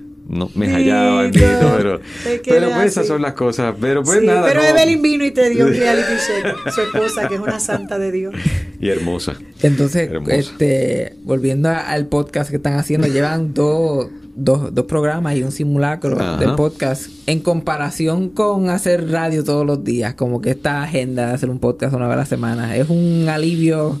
No, me hallaba, pero, pero pues esas son las cosas. Pero pues Sí, nada. pero no. Evelyn vino y te dio un reality check, su esposa, que es una santa de Dios. Y hermosa. Entonces, Hermosa. este, volviendo a- al podcast que están haciendo, llevan dos, dos, dos programas y un simulacro Ajá. de podcast en comparación con hacer radio todos los días, como que esta agenda de hacer un podcast una vez a la semana, ¿es un alivio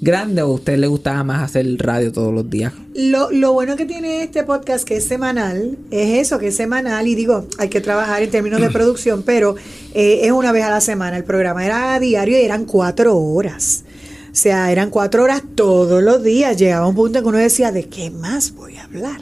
grande o a usted le gustaba más hacer radio todos los días? Lo, lo bueno que tiene este podcast, que es semanal, es eso, que es semanal. Y digo, hay que trabajar en términos de producción, pero eh, es una vez a la semana. El programa era diario y eran cuatro horas. O sea, eran cuatro horas todos los días. Llegaba un punto en que uno decía, ¿de qué más voy a hablar?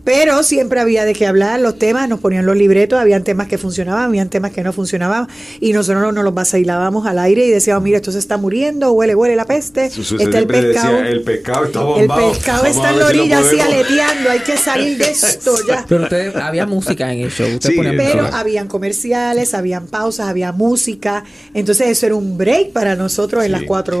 Pero siempre había de qué hablar, los temas, nos ponían los libretos, habían temas que funcionaban, habían temas que no funcionaban, y nosotros no nos los vacilábamos al aire y decíamos, mira, esto se está muriendo, huele, huele la peste, Su- su- está el pescado. decía, el pescado está El bombado. pescado Vamos está en la si orilla así podemos". aleteando, hay que salir de esto ya. Pero ustedes, había música en el show, Sí, Pero música. habían comerciales, habían pausas, había música. Entonces eso era un break para nosotros en las cuatro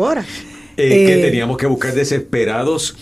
horas. Eh, que Eh, teníamos que buscar desesperados.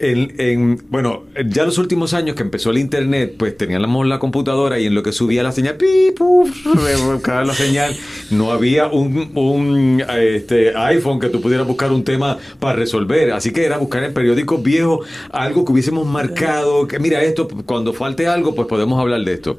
En, en- bueno, ya los últimos años que empezó el internet, pues teníamos la computadora y en lo que subía la señal, pi, la señal, no había un, un, este, iPhone que tú pudieras buscar un tema para resolver. Así que era buscar en periódicos viejos algo que hubiésemos marcado, que mira esto, cuando falte algo, pues podemos hablar de esto.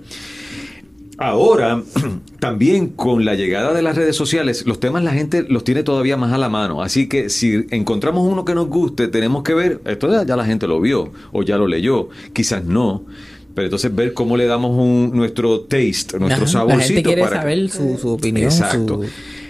Ahora, también con la llegada de las redes sociales, los temas la gente los tiene todavía más a la mano. Así que si encontramos uno que nos guste, tenemos que ver, esto ya, la gente lo vio o ya lo leyó, quizás no. Pero entonces ver cómo le damos un, nuestro taste, nuestro Ajá, saborcito. La gente quiere para saber su, su opinión. Exacto. su-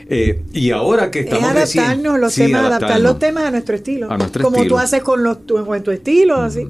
Eh, y ahora que es estamos recién- adaptarnos los sí, temas, adaptar adaptarnos. los temas a nuestro estilo. A nuestro Como estilo. tú haces con los tu, con tu estilo, así.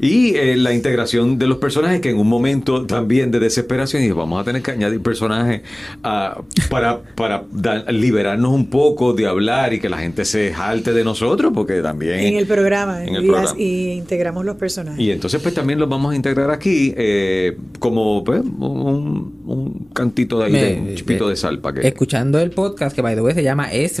Y eh, la integración de los personajes que en un momento también de desesperación y vamos a tener que añadir personajes ah, para, para liberarnos un poco de hablar y que la gente se jalte de nosotros porque también... En el programa. En el y, programa. y integramos los personajes. Y entonces pues también los vamos a integrar aquí eh, como pues, un, un cantito de ahí, Me- de, un chipito eh, de sal para que... Escuchando el podcast que by the way se llama Es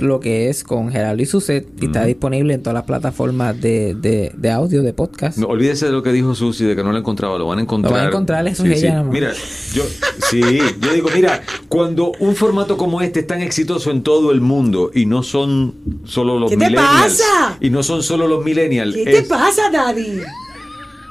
lo que es con Gerardo y Suset y está disponible en todas las plataformas de, de, de audio de podcast. No, olvídese de lo que dijo Susi, de que no lo encontraba, lo van a encontrar. Lo van a encontrar, eso Sí, es sí. ella, amor. Mira, yo, sí, yo digo, mira, cuando un formato como este es tan exitoso en todo el mundo y no son solo los ¿Qué te millennials. pasa? Y no son solo los millennials. ¿Qué te pasa, Daddy?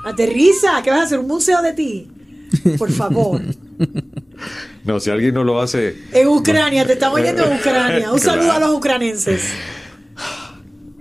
Aterriza, ¿qué vas a hacer? ¿Un museo de ti? Por favor. No, si alguien no lo hace. En Ucrania, te estamos yendo en Ucrania. Un saludo a los ucranenses.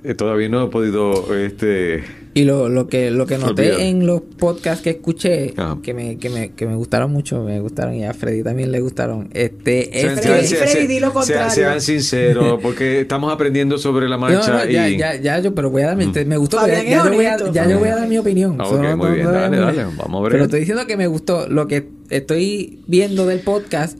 eh, todavía no he podido. Este, Y lo, lo que lo que noté en los podcasts que escuché, Ajá. que me, que, me, que me gustaron mucho, me gustaron y a Freddy también le gustaron, este sean, es Freddy, que- sean- Freddy, di lo sean- contrario. sean sinceros, porque estamos aprendiendo sobre la marcha. no, ya, y... ya, ya, yo, pero voy a dar mi, me gustó, ya, yo voy a, honesto, ya yo Fabián. voy a dar mi opinión. Ah, So, ok, no- muy no- bien, no- dale, dale, vamos a ver. Pero estoy diciendo que me gustó. Lo que estoy viendo del podcast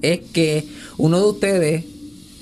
es que uno de ustedes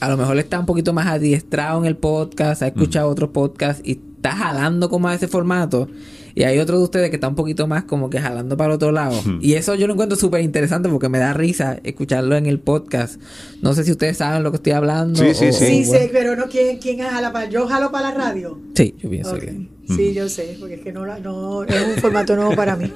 a lo mejor está un poquito más adiestrado en el podcast, ha escuchado otros podcasts y está jalando como a ese formato. Y hay otro de ustedes que está un poquito más como que jalando para el otro lado. Y eso yo lo encuentro súper interesante porque me da risa escucharlo en el podcast. No sé si ustedes saben lo que estoy hablando. Sí, sí, o- sí. Sí, o- sé, pero no, ¿quién, quién jala para? Yo jalo para la radio. Sí, yo pienso que... Sí, yo sé, porque es que no, no es un formato nuevo para mí.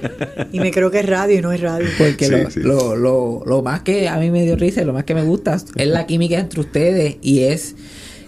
Y me creo que es radio y no es radio. Porque Sí, lo, sí. Lo, lo, lo más que a mí me dio risa y lo más que me gusta es la química entre ustedes y es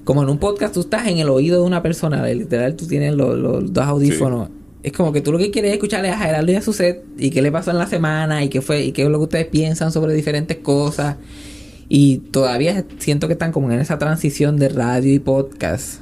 como en un podcast tú estás en el oído de una persona, literal tú tienes los, los dos audífonos. Es como que tú lo que quieres es escucharle a Gerardo y a su set y qué le pasó en la semana y qué fue y qué es lo que ustedes piensan sobre diferentes cosas. Y todavía siento que están como en esa transición de radio y podcast.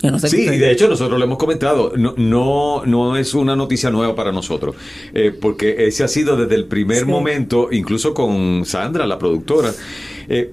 Yo no sé Sí, de hecho nosotros lo hemos comentado, no, no, no es una noticia nueva para nosotros, eh, porque ese ha sido desde el primer Sí. momento, incluso con Sandra, la productora, eh,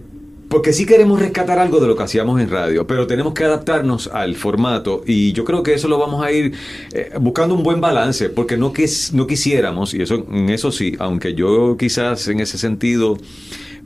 porque sí queremos rescatar algo de lo que hacíamos en radio, pero tenemos que adaptarnos al formato y yo creo que eso lo vamos a ir eh, buscando un buen balance, porque no, que, no quisiéramos, y eso, en eso sí, aunque yo quizás en ese sentido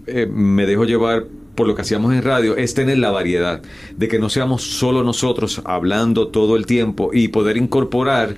eh, me dejo llevar por lo que hacíamos en radio, es tener la variedad, de que no seamos solo nosotros hablando todo el tiempo y poder incorporar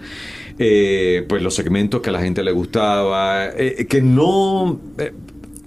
eh, pues los segmentos que a la gente le gustaba, eh, que no...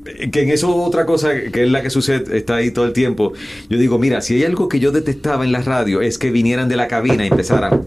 que en eso otra cosa que es la que sucede, está ahí todo el tiempo. Yo digo, mira, si hay algo que yo detestaba en la radio es que vinieran de la cabina y empezaran,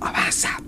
avanza,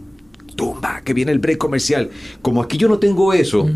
tumba, que viene el break comercial. Como aquí yo no tengo eso,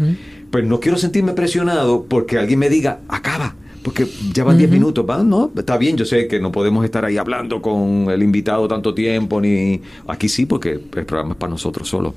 pues no quiero sentirme presionado porque alguien me diga, acaba. Porque ya van 10 minutos, ¿va? No, está bien, yo sé que no podemos estar ahí hablando con el invitado tanto tiempo, ni aquí sí, porque el programa es para nosotros solo.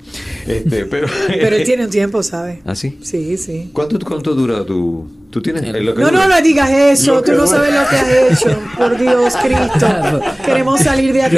Este, pero, tiene un tiempo, ¿sabes? ¿Ah, sí? Sí, sí. ¿Cuánto, cuánto dura tu...? ¿Tú tienes? eh, lo que No, no, no digas eso. Tú no dura. sabes lo que has hecho. Por Dios, Cristo. Queremos salir de aquí.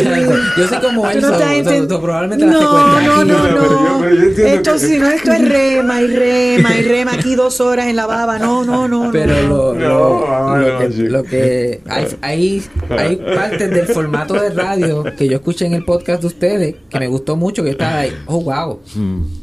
Yo soy como Tú él, no so- estás so- enten- so probablemente la no, no, no, Pero yo- no. pero yo entiendo Esto, que- si no, esto es rema y rema y rema. Aquí dos horas en la baba. No, no, no. Pero no. lo, No, lo, lo que, sí. lo que hay, hay, hay partes del formato de radio que yo escuché en el podcast de ustedes que me gustó mucho que estaba ahí, oh wow,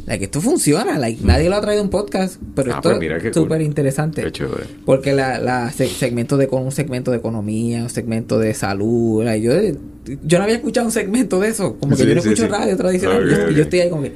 like, esto funciona, like, nadie lo ha traído un podcast, pero Mm. Ah, esto pues es cool. súper interesante. Chévere. Porque la, la se- segmento de con un segmento de economía, un segmento de salud, yo, yo no había escuchado un segmento de eso, como que Sí, yo no sí, escucho sí. radio tradicional, Ok, y yo, yo estoy ahí como que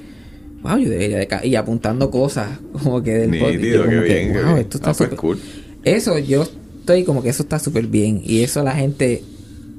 Wow, yo debería de y apuntando cosas como que del podcast. Nítido, Yo como qué que, bien, wow, bien. esto está Ah, pues súper- cool. eso yo estoy como que eso está súper bien y eso la gente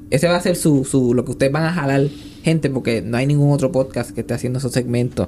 ese va a ser su, su lo que ustedes van a jalar gente porque no hay ningún otro podcast que esté haciendo esos segmentos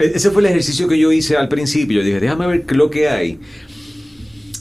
E- Ese fue el ejercicio que yo hice al principio. Dije, déjame ver lo que hay.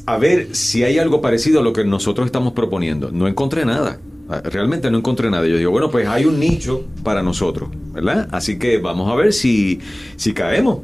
A ver si hay algo parecido a lo que nosotros estamos proponiendo. No encontré nada. Ah, Realmente no encontré nada. Yo digo, bueno, pues hay un nicho para nosotros, ¿verdad? Así que vamos a ver si, si caemos.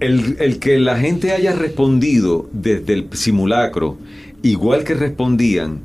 El, el que la gente haya respondido desde el simulacro, igual que respondían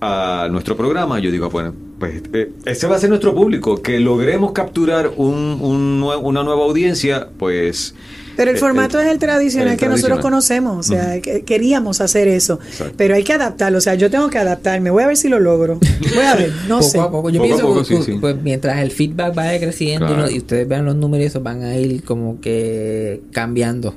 a nuestro programa, yo digo, bueno, pues eh, ese va a ser nuestro público. Que logremos capturar un, un una nueva audiencia, pues... Pero el eh, formato eh, es el tradicional el que nosotros conocemos, o sea, que- queríamos hacer eso, Exacto. pero hay que adaptarlo, o sea, yo tengo que adaptarme, voy a ver si lo logro, voy a ver, no poco sé. a poco yo Poco a pienso poco, que, sí, que, sí. pues, mientras el feedback vaya creciendo y no- Claro. y, ustedes vean los números y eso van a ir como que cambiando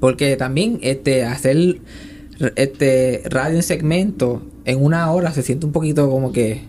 porque también este hacer este radio en segmento en una hora se siente un poquito como que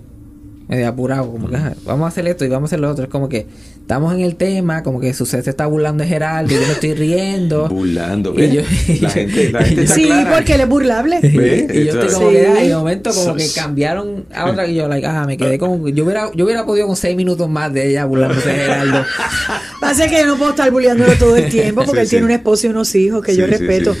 medio apurado, como que "Ah, vamos a hacer esto y vamos a hacer lo otro. Es como que estamos en el tema, como que su se está burlando de Geraldo, y yo me estoy riendo. Burlando, Y ¿ves? yo- La gente, la gente está Sí, clara. porque él es burlable. Y, Ve, y yo estoy esto- como que, Sí. ah, y de momento como que cambiaron a otra y yo, like, ah, me quedé como, yo hubiera, yo hubiera podido con seis minutos más de ella burlándose de Geraldo. Pasa que yo no puedo estar bulleándolo todo el tiempo porque Sí, él tiene sí. una esposa y unos hijos que Sí, yo respeto, sí.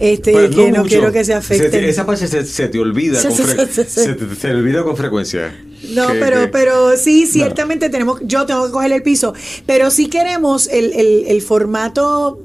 este, Pero que no mucho. quiero que se te- afecten. esa parte se, se te olvida con te, se te olvida con frecuencia. No, Que- pero, que- pero sí, ciertamente tenemos, yo tengo que coger el piso, pero sí queremos el, el, el formato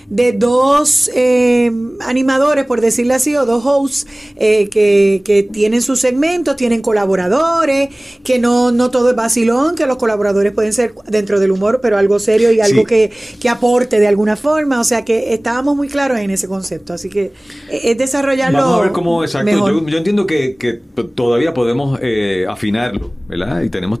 de dos eh, animadores, por decirlo así, o dos hosts eh, que, que tienen sus segmentos, tienen colaboradores, que no, no todo es vacilón, que los colaboradores pueden ser dentro del humor, pero algo serio y algo Sí. que, que aporte de alguna forma. O sea que estábamos muy claros en ese concepto. Así que eh, es desarrollarlo. Vamos a ver cómo, exacto. Yo, yo entiendo que, que todavía podemos eh, afinarlo, ¿verdad? Y tenemos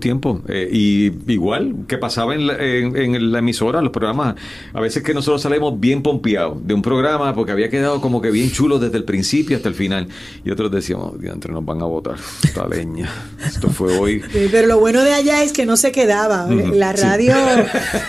tiempo. Eh, y igual que pasaba en la, en, en la emisora, los programas, a veces que nosotros salimos bien pompeados de un programa porque había quedado como que bien chulo desde el principio hasta el final. Y otros decíamos, entre nos van a votar esta leña. Esto fue hoy. Sí, pero lo bueno de allá es que no se quedaba. La sí. radio,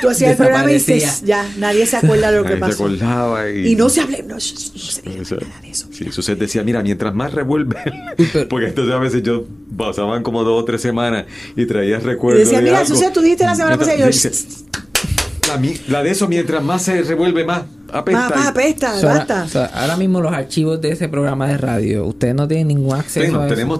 tú hacías el programa y dices, ya, nadie se acuerda de lo que se pasó. acordaba y, Y no se hable, no, no se diga Eso- nada de eso. Sí, Suset decía, mira, mientras más revuelve, porque entonces a veces yo pasaban como dos o tres semanas y traía Y recuerdos. decía, de mira. Suset, tú dijiste la semana pasada y yo, Dice, "Shh, la, mi- la de eso, mientras más se revuelve, más apesta. más, más apesta, So, basta. so, ahora mismo los archivos de ese programa de radio, ustedes no tienen ningún acceso Bueno, a eso. tenemos,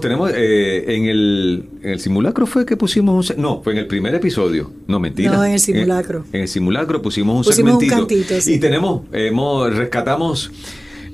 tenemos eh, en, el, en el simulacro fue que pusimos un... No, fue en el primer episodio. No, mentira. No, en el simulacro. En, en el simulacro pusimos un Pusimos un segmentito. cantito, sí. Y tenemos, hemos, rescatamos...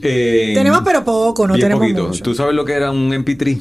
eh, Tenemos, pero poco, no bien tenemos poquito. mucho. ¿Tú sabes lo que era un MP3?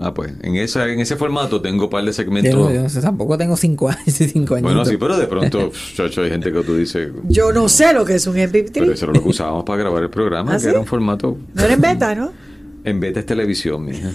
Ah, pues, en, esa, en ese formato tengo un par de Yo, segmentos. yo sé, tampoco tengo cinco años, cinco años. bueno, sí, pero de pronto, chacho, hay gente que tú dices... Yo no sé lo que es un Pero MP3. eso era lo que usábamos para grabar el programa, ¿Ah, que sí? era un formato... No era en beta, ¿no? En vez de televisión, mija.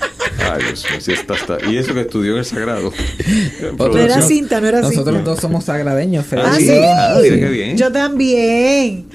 Ay, Dios mío, sí está, está- Y eso que estudió en el Sagrado. No era cinta, no era Nosotros cinta. dos somos sagradeños, Fede. Ah, Ah, sí. ¿sí? Ah, mira qué bien. Yo también.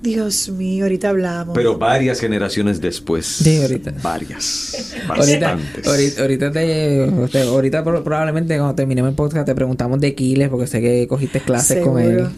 Dios mío, ahorita hablamos. Pero varias generaciones después. Sí, ahorita. Varias. Ahorita, Bastantes. ahorita, ahorita te, te- ahorita pro- probablemente cuando terminemos el podcast te preguntamos de Kiles porque sé que cogiste clases con él.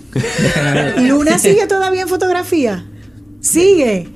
¿Luna sigue todavía en fotografía? ¿Sigue?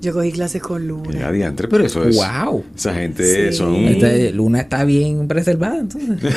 Yo cogí clases con Luna. Ya, diantre, pero eso es. Wow. Esa gente Sí. son. Este, Luna está bien preservada, entonces.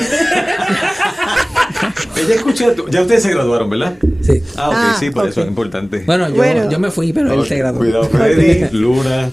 Ella escucha. tu- Ya ustedes se graduaron, ¿verdad? Sí. Ah, ok, Ah, sí, por eso es importante. Bueno, yo, Bueno. yo me fui, pero él Ok, se graduó. Cuidado, Freddy. Luna.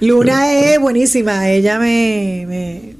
Luna es buenísima. Ella me, me,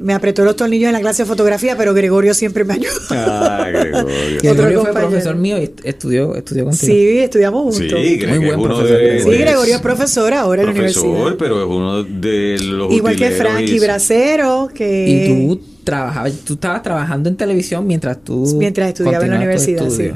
me apretó los tornillos en la clase de fotografía, pero Gregorio siempre me ayudó. Ah, Gregorio. Otro Gregorio fue profesor mío y est- estudió, estudió contigo. Sí, estudiamos Sí, juntos. Greg Muy buen uno profesor, de. Sí, Gregorio es profesor ahora en la profesor, universidad. pero es uno de los Igual que Frankie y- Bracero, que Y tú trabajabas, tú estabas trabajando en televisión mientras tú mientras estudiaba en la universidad, sí.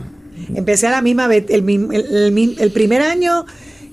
Empecé a la misma vez, el, mim- el, el mim- el primer año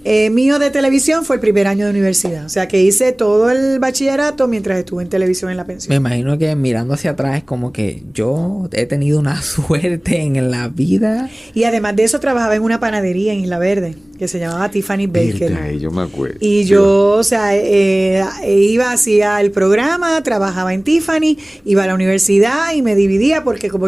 eh, mío de televisión fue el primer año de universidad. O sea que hice todo el bachillerato mientras estuve en televisión en la Me pensión. imagino que mirando hacia atrás es como que yo he tenido una suerte en la vida. Y además de eso trabajaba en una panadería en Isla Verde que se llamaba Tiffany Baker. Ay, yo me acuerdo. Y yo, o sea, eh, eh, iba, hacía el programa, trabajaba en Tiffany, iba a la universidad y me dividía porque como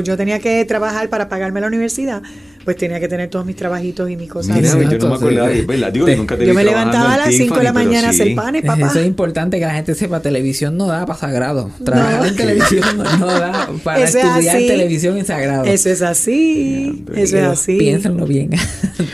yo tenía que trabajar para pagarme la universidad, pues tenía que tener todos mis trabajitos y mis cosas. Mira, así. yo no me Exacto, acordaba, sí. es verdad. Digo, Te- nunca te Yo me levantaba a las 5 de la mañana a hacer sí. panes, papá. Eso es importante que la gente sepa, televisión no da para sagrado. Trabajar en televisión no, no da para Eso estudiar televisión en sagrado. Eso es así, eso es así. Piénsenlo bien.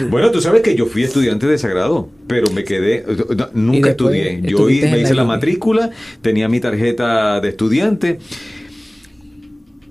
Bueno, tú sabes que yo fui estudiante de Sagrado, pero me quedé, no, nunca estudié. Yo me hice la matrícula, tenía mi tarjeta de estudiante,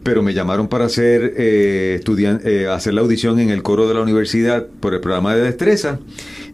pero me llamaron para hacer, eh, estudian- eh, hacer la audición en el coro de la universidad por el programa de destreza,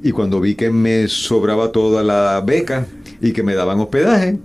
y cuando vi que me sobraba toda la beca y que me daban hospedaje,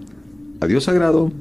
adiós Sagrado,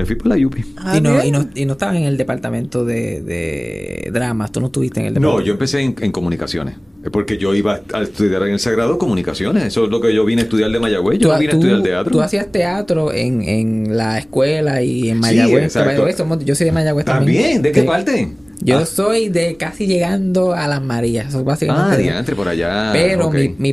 me fui por la UPI. Ah, y, no, y, no, y no estabas en el departamento de, de dramas, tú no estuviste en el No, departamento. yo empecé en, en comunicaciones, porque yo iba a estudiar en el Sagrado comunicaciones, eso es lo que yo vine a estudiar de Mayagüez, yo Tú, no vine a estudiar teatro. tú hacías teatro en, en la escuela y en Sí, Mayagüez. exacto. Mayagüez somos- yo soy de Mayagüez también. ¿También? ¿De qué Sí. parte? Yo Ah. soy de casi llegando a las Marías. Eso es básicamente. Ah, diantre, por allá. Pero mi, mi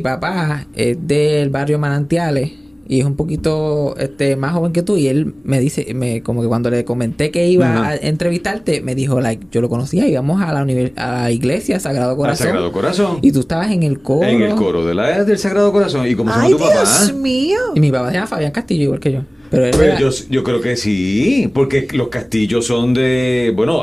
papá es del barrio Manantiales y es un poquito este más joven que tú y él me dice me como que cuando le comenté que iba a entrevistarte me dijo like yo lo conocía íbamos a la a la iglesia Sagrado Corazón Sagrado Corazón. y tú estabas en el coro En el coro de la del Sagrado Corazón. ¿Y cómo se Ay, llama tu papá? Dios mío. y mi papá se llama Fabián Castillo igual que yo pero él era- yo, yo creo que sí, porque los castillos son de... Bueno,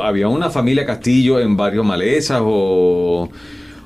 había una familia Castillo en barrio Malezas o...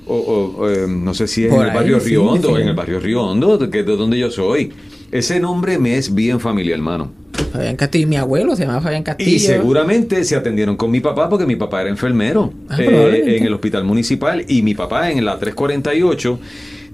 o- o, eh, no sé si es Por en el ahí, barrio sí, Río Hondo, sí. en el barrio Río Hondo, de, que- de donde yo soy. Ese nombre me es bien familiar, hermano. Fabián Castillo y mi abuelo se llamaba Fabián Castillo Y seguramente se atendieron con mi papá porque mi papá era enfermero Ah, eh, en el hospital municipal y mi papá en la 348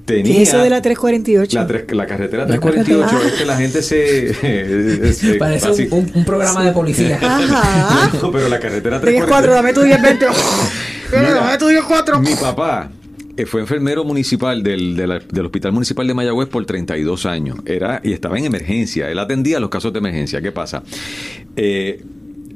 tenía... ¿Qué es eso de la 348? La, tres- la carretera La 348 carretera. es que la gente se... se- parece así- un, programa de policía Ajá. No, pero la carretera 10 348... 4, dame tu 10 20. Mira, Dame tu 10 4. Mi papá eh, fue enfermero municipal del, del Hospital Municipal de Mayagüez por 32 años. Era, y estaba en emergencia. Él atendía los casos de emergencia. ¿Qué pasa? Eh,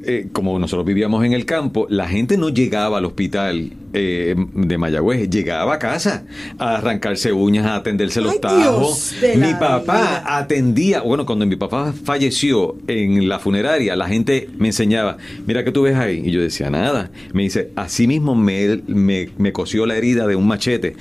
eh, como nosotros vivíamos en el campo, la gente no llegaba al hospital eh, de Mayagüez, llegaba a casa a arrancarse uñas, a atenderse los tajos. Mi papá vida. atendía, bueno, cuando mi papá falleció en la funeraria, la gente me enseñaba, mira que tú ves ahí. Y yo decía, nada. Me dice, así mismo me, me, me cosió la herida de un machete.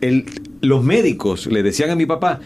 El- los médicos le decían a mi papá,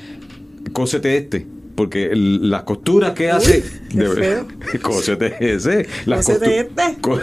cósete este. Porque el- las costuras que hace. feo. Cósete ese. Las Cósete este. co-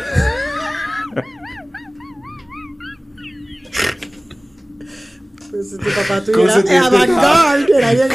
Pues tu papá tuyo era Cósete este. era bien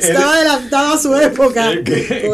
Estaba adelantado a su época.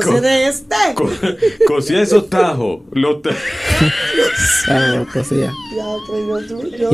Cose de este. co- cosía esos tajos. Los ta- Claro, cosilla. Ya, que yo, yo-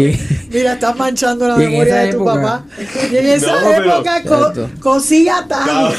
Mira, estás manchando la memoria de tu época- papá. Y en esa No, época co- cosía tajos.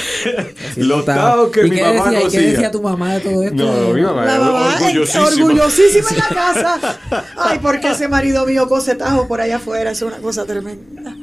los tajos que ¿Y mi qué mamá decía, ¿Y qué cosía. decía tu mamá de todo esto? No, mi mamá La mamá orgullosísima. orgullosísima en la casa. Ay, porque ese marido mío cose tajos por allá afuera. Es una cosa tremenda.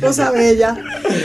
Cosa bella.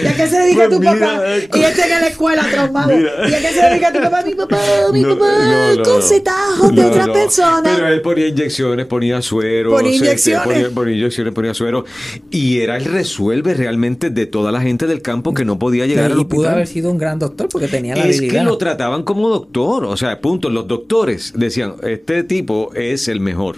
¿Y a qué se dedica Pues tu mira, papá? eh, Y este en la escuela traumado. Mira. ¿Y a qué se dedica tu papá? Mi papá, mi No, papá, no, no, con no. cetajos de No, otra no. persona. Pero él ponía inyecciones, ponía suero. Ponía este, inyecciones. ponía, ponía inyecciones, ponía suero. Y era el resuelve realmente de toda la gente del campo que no podía llegar al y pudo hospital. haber sido un gran doctor porque tenía la Es habilidad. que lo trataban como doctor, o sea, punto. Los doctores decían, este tipo es el mejor.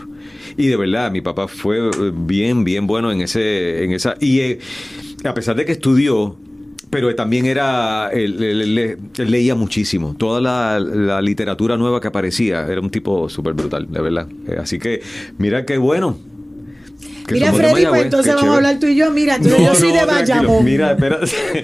Y de verdad, mi papá fue eh, bien, bien bueno en ese, en esa. Y eh, a pesar de que estudió, pero también era, él, él- él- él leía muchísimo. Toda la, la literatura nueva que aparecía, era un tipo súper brutal, de verdad. Eh, así que, mira qué bueno. que Mira, Freddy, pues entonces vamos a hablar tú y yo. Mira, entonces No, yo soy no, de. Bayamón. Mira, espera.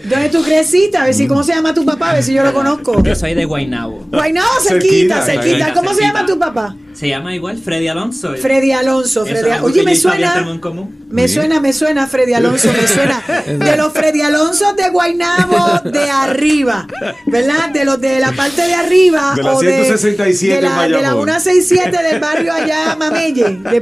¿Dónde tú creciste? A ver si, ¿cómo se llama tu papá? A ver si yo lo conozco. Yo soy de Guaynabo. Guaynabo, cerquita, Cerquita, cerquita. cerquita, ¿Cómo se llama tu papá? Se llama igual Freddy Alonso. Freddy Alonso. Freddy- algo Oye, me suena. tenemos en común. Me Sí. suena, me suena Freddy Alonso, me suena. De los Freddy Alonso de Guaynabo de arriba, ¿verdad? De los de la parte de arriba. De la o 167 de, la, en de la Bayamón. 167 del barrio allá Mamelle, de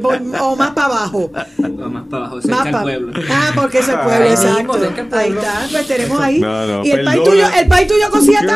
o más para abajo. O más para abajo, cerca Más del pa- pueblo. Ah, porque ese pueblo, Ahí exacto. Ahí está, pues tenemos ahí. No, no, y el país tuyo, el país tuyo cosía.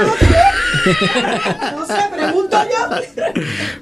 No sé, pregunto yo.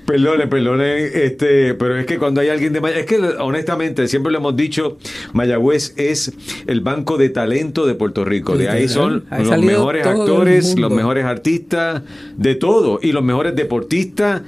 Perdone, perdone, este, pero es que cuando hay alguien de Mayagüez, es que honestamente, siempre lo hemos dicho, Mayagüez es el banco de talento de Puerto Rico. De ahí son los mejores actores, los mejores artistas, de todo, y los mejores deportistas,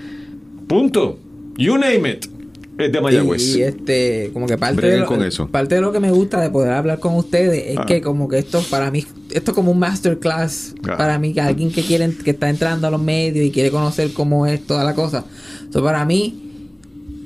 punto. You name it. Es de Mayagüez. Y, este, como que parte de, lo, con eso. parte de lo que me gusta de poder hablar con ustedes es Ah. que como que esto para mí, esto es como un masterclass Ah. para mí, que alguien que quiere, que está entrando a los medios y quiere conocer cómo es toda la cosa. Para mí,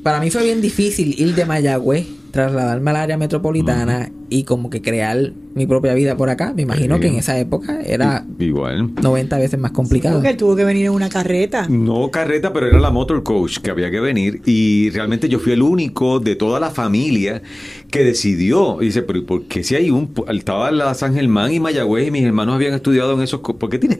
para mí fue bien difícil ir de Mayagüez, trasladarme al área metropolitana y como que crear mi propia vida por acá. Me imagino Sí. que en esa época era Igual. 90 veces más complicado. Porque él tuvo que venir en una carreta. No carreta, pero era la motor coach que había que venir y realmente yo fui el único de toda la familia que decidió. Y dice, pero ¿y ¿por qué si hay un... Estaba la San Germán y Mayagüez y mis hermanos habían estudiado en esos... ¿Por qué tienes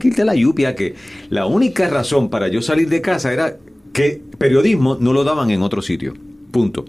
que irte a la Yupia? Que la única razón para yo salir de casa era que periodismo no lo daban en otro sitio. Punto.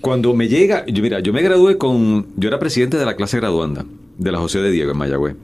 Cuando me llega, mira, yo me gradué con, yo era presidente de la clase graduanda de la José de Diego en Mayagüez.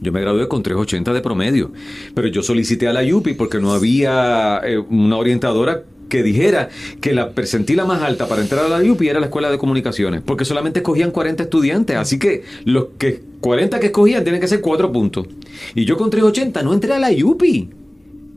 Yo me gradué con 380 de promedio, pero yo solicité a la UPI porque no había eh, una orientadora que dijera que la percentila más alta para entrar a la UPI era la escuela de comunicaciones, porque solamente escogían 40 estudiantes, así que los que 40 que escogían tienen que ser 4 puntos. Y yo con 380 no entré a la UPI.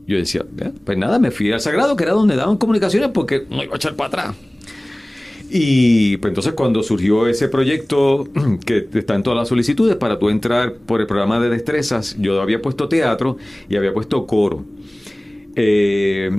Yo decía, "Ya, pues nada, me fui al Sagrado, que era donde daban comunicaciones, porque no iba a echar para atrás. Y pues entonces cuando surgió ese proyecto que está en todas las solicitudes para tú entrar por el programa de destrezas, yo había puesto teatro y había puesto coro. Eh,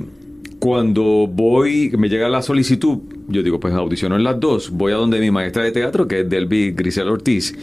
cuando voy, me llega la solicitud, yo digo, pues audiciono en las dos, voy a donde mi maestra de teatro, que es Delby Grisel Ortiz,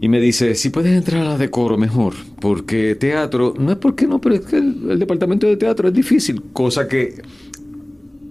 y me dice, si puedes entrar a la de coro mejor, porque teatro, no es porque no, pero es que el, el departamento de teatro es difícil, cosa que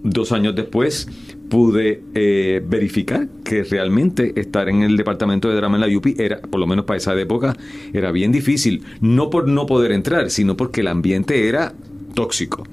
dos años después pude eh, verificar que realmente estar en el departamento de drama en la UPI era, por lo menos para esa época, era bien difícil. No por no poder entrar, sino porque el ambiente era tóxico.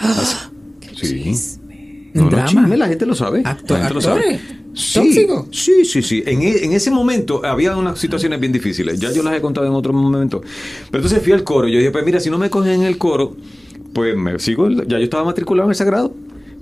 Así- sí. ¿En No, no, drama? chisme, la gente lo sabe. Acto- La gente lo sabe. ¿Actores? Sí, sí, sí, sí. En, e- en ese momento había unas situaciones bien difíciles. Ya yo las he contado en otro momento. Pero entonces fui al coro. Yo dije, pues mira, si no me cogen en el coro, pues me sigo. Ya yo estaba matriculado en el Sagrado.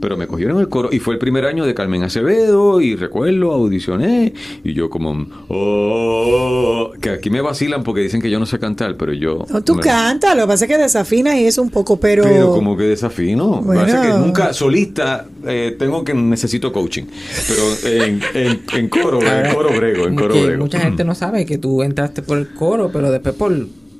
Pero me cogieron el coro y fue el primer año de Carmen Acevedo y recuerdo, audicioné y yo como, oh, que aquí me vacilan porque dicen que yo no sé cantar, pero yo... No, tú me- cantas, lo que pasa es que desafinas y eso un poco, pero. pero como que desafino. Bueno. Parece que nunca solista eh, tengo que necesito coaching. Pero en, en, en coro, en coro brego, en coro brego. Mucha gente no sabe que tú entraste por el coro, pero después por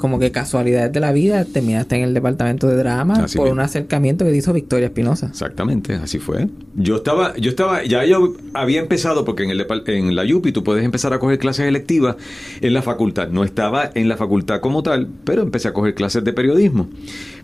como que casualidades de la vida terminaste en el departamento de drama Así por un acercamiento que te hizo Victoria Espinosa. Exactamente, así fue. Yo estaba, yo estaba, ya yo había empezado, porque en, el, en la UPI tú puedes empezar a coger clases electivas en la facultad. No estaba en la facultad como tal, pero empecé a coger clases de periodismo.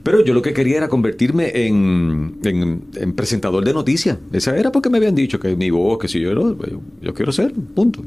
Pero yo lo que quería era convertirme en, en- en presentador de noticias. Esa era porque me habían dicho que mi voz, que si yo, yo, yo quiero ser, punto.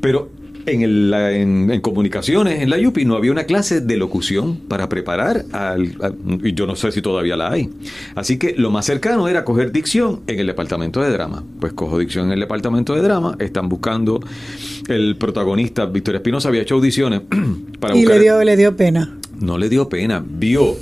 Pero en, el- en, en comunicaciones, en la UPI, no había una clase de locución para preparar al, al- Y yo no sé si todavía la hay. Así que lo más cercano era coger dicción en el departamento de drama. Pues cojo dicción en el departamento de drama. Están buscando el protagonista, Victoria Espinosa, había hecho audiciones para Y buscar... le dio, le dio pena. No le dio pena, vio.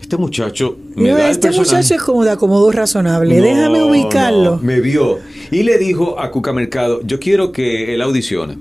Este muchacho me da el este muchacho es como de acomodo razonable. No, Déjame ubicarlo. no, me vio y le dijo a Cuca Mercado, yo quiero que él audicione.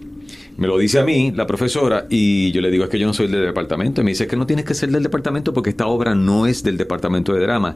Me lo dice a mí, la profesora, y yo le digo, es que yo no soy del departamento. Y me dice, es que no tienes que ser del departamento porque esta obra no es del departamento de drama,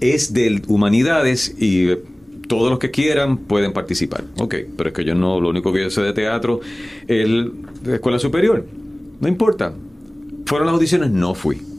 es del Humanidades y eh, todos los que quieran pueden participar. Ok, pero es que yo no, lo único que yo sé de teatro es la escuela superior. No importa. Fueron las audiciones, no fui.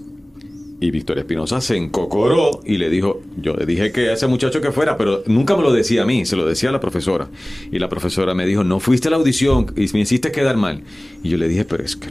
Y Victoria Espinosa se encocoró y le dijo, yo le dije que a ese muchacho que fuera, pero nunca me lo decía a mí, se lo decía a la profesora. Y la profesora me dijo, no fuiste a la audición y me hiciste quedar mal. Y yo le dije, pero es que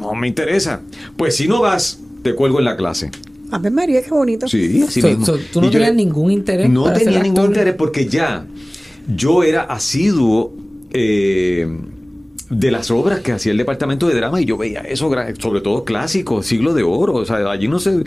no me interesa. Pues si no vas, te cuelgo en la clase. A ver, María, qué bonito. Sí, así So- mismo. so, ¿tú no Y tenías ningún interés No para ser tenía ningún actor? interés porque ya yo era asiduo eh, de las obras que hacía el departamento de drama y yo veía eso, sobre todo clásicos, siglo de oro. O sea, allí no sé.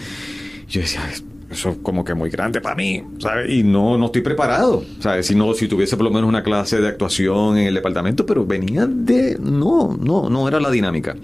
Yo decía, eso es como que muy grande para mí, ¿sabes? Y no, no estoy preparado, ¿sabes? Si no, si tuviese por lo menos una clase de actuación en el departamento, pero venía de. No, no, no era la dinámica.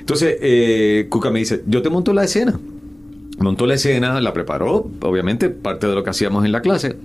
Entonces, eh, Cuca me dice, yo te monto la escena. Montó la escena, la preparó, obviamente, parte de lo que hacíamos en la clase.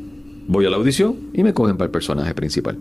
Voy a la audición y me cogen para el personaje principal.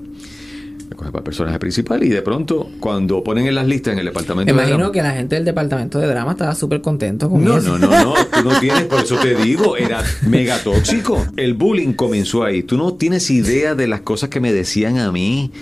Me cogen para el personaje principal y de pronto, cuando ponen en las listas en el departamento Me de imagino drama- que la gente del departamento de drama estaba súper contento con no, eso. no, no, no, tú no tienes, por eso te digo, era mega tóxico. El bullying comenzó ahí. Tú no tienes idea de las cosas que me decían a mí,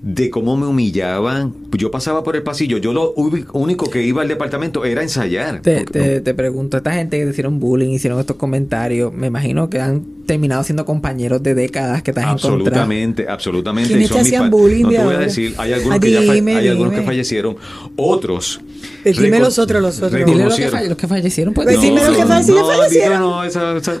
de cómo me humillaban. Yo pasaba por el pasillo, yo lo único que iba al departamento era ensayar. Te, te, te pregunto, esta gente que hicieron bullying, hicieron estos comentarios, me imagino que han terminado siendo compañeros de décadas que te has encontrado. Absolutamente, absolutamente. ¿Quiénes Y son te hacían bullying No te voy a decir, hay algunos, Ah, que, ya fa- dime, hay algunos que dime. fallecieron, otros. Eh, dime los otros, los otros. Dile lo que, falle- los que fallecieron, pues. Pues dime no, los que no, fallecieron. no, fallecieron. digo, no, esa- esa-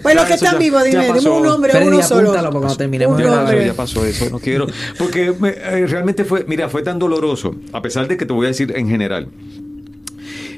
Pues los que están ya- vivos, dime, dime un nombre, Freddy, uno solo. apúntalo porque cuando terminemos Ya, pasó eso, no quiero. Porque me- eh, realmente fue, mira, fue tan doloroso, a pesar de que te voy a decir en general.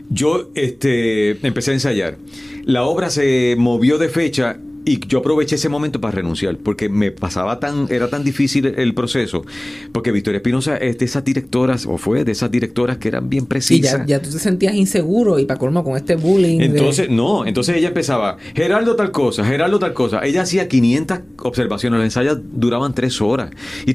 Yo este, empecé a ensayar. La obra se movió de fecha y yo aproveché ese momento para renunciar, porque me pasaba tan, era tan difícil el proceso, porque Victoria Espinosa es de esas directoras, o fue de esas directoras que eran bien Y precisas. ya, ya tú te sentías inseguro y para colmo con este bullying. de- Entonces, no, entonces ella empezaba, Gerardo tal cosa, Gerardo tal cosa. Ella hacía 500 observaciones, los ensayos duraban tres horas y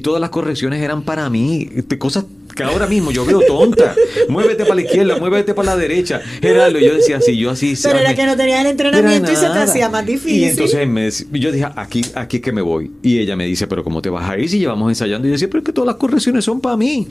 todas las correcciones eran para mí, cosas que ahora mismo yo veo tonta. muévete para la izquierda, muévete para la derecha. Gerardo, y yo decía así, yo así. Pero era me- que no tenías el entrenamiento y se te hacía más difícil. Y entonces me yo dije, aquí, aquí es que me voy. Y ella me dice, pero ¿cómo te vas a ir si llevamos ensayando? Y yo decía, pero es que todas las correcciones son para mí.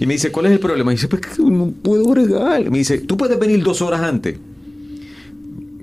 Y me dice, ¿cuál es el problema? Y dice, pues que no puedo bregar. Me dice, ¿tú puedes venir dos horas antes?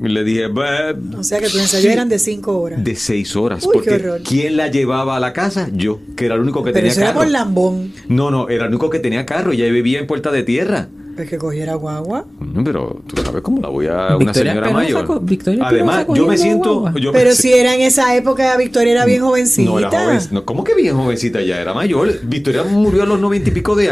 Y le dije, "Bah, O sea que tus ensayos sí". eran de cinco horas. De seis horas. Uy, qué porque horror. ¿quién la llevaba a la casa? Yo, que era el único que Pero tenía eso era carro. por lambón. No, no, era el único que tenía carro. Ella vivía en Puerta de Tierra. Pues que cogiera guagua. No, pero tú sabes cómo la voy a una Victoria señora mayor. Victoria Además, yo me siento. me- Pero si era en esa época, Victoria era bien jovencita. No, era joven. No, ¿Cómo que bien jovencita? Ya era mayor. Victoria murió a los noventa y pico de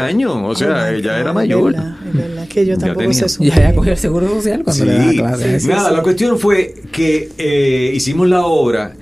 años. O sea, Oh ella era es mayor. verdad, Es verdad, que yo Ya tampoco tenía. sé su Y ella cogió el seguro social cuando Sí. le daba clase. Sí, Nada, sí. la cuestión fue que eh, hicimos la obra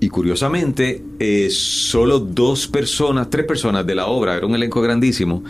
y curiosamente eh, solo dos personas, tres personas de la obra, era un elenco grandísimo,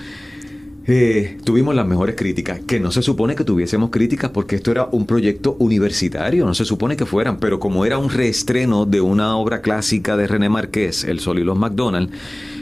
eh, tuvimos las mejores críticas, que no se supone que tuviésemos críticas porque esto era un proyecto universitario, no se supone que fueran, pero como era un reestreno de una obra clásica de René Marqués, El Sol y los McDonald,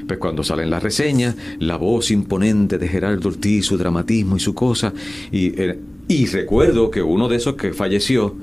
pues cuando salen las reseñas, la voz imponente de Gerardo Ortiz, su dramatismo y su cosa, y, eh, y recuerdo que uno de esos que falleció,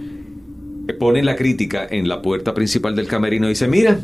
eh, pone la crítica en la puerta principal del camerino y dice, mira,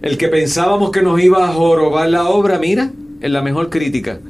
el que pensábamos que nos iba a jorobar la obra, mira, es la mejor crítica.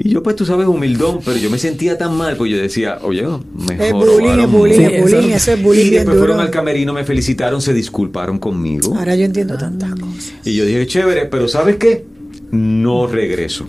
Y yo, pues tú sabes, humildón, pero yo me sentía tan mal, pues yo decía, oye, me Es bullying, es bullying, es bullying, eso- es bullying Y después fueron al camerino, me felicitaron, se disculparon conmigo. Ahora yo entiendo tantas cosas. Y yo dije, chévere, pero ¿sabes qué? No regreso.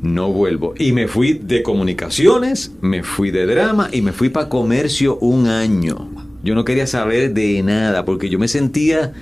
No vuelvo. Y me fui de comunicaciones, me fui de drama y me fui para comercio un año. Yo no quería saber de nada porque yo me sentía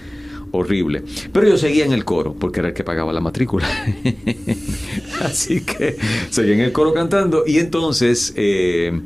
horrible. Pero yo seguía en el coro porque era el que pagaba la matrícula. Así que seguía en el coro cantando y entonces eh,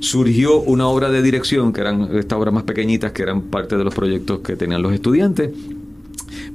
surgió una obra de dirección que eran estas obras más pequeñitas que eran parte de los proyectos que tenían los estudiantes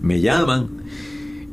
me llaman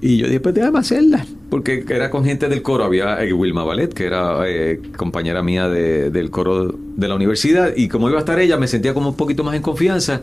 y yo dije, pues déjame hacerla. porque era con gente del coro. Había eh, Wilma Ballet, que era eh, compañera mía de- del coro de la universidad. Y como iba a estar ella, me sentía como un poquito más en confianza.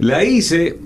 La hice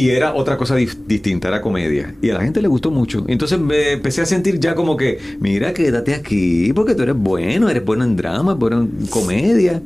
y era otra cosa distinta, era comedia. Y a la gente le gustó mucho. Entonces me empecé a sentir ya como que, mira, quédate aquí, porque tú eres bueno, eres bueno en drama, bueno en comedia.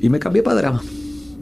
Y me cambié para drama.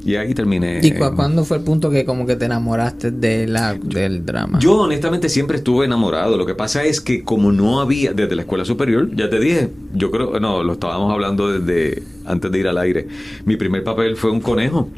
Y ahí terminé. ¿Y cu- cuándo fue el punto que como que te enamoraste de la, del drama? Yo honestamente siempre estuve enamorado. Lo que pasa es que como no había desde la escuela superior, ya te dije, yo creo, no, lo estábamos hablando desde antes de ir al aire. Mi primer papel fue un conejo.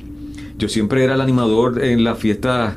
Yo siempre era el animador en las fiestas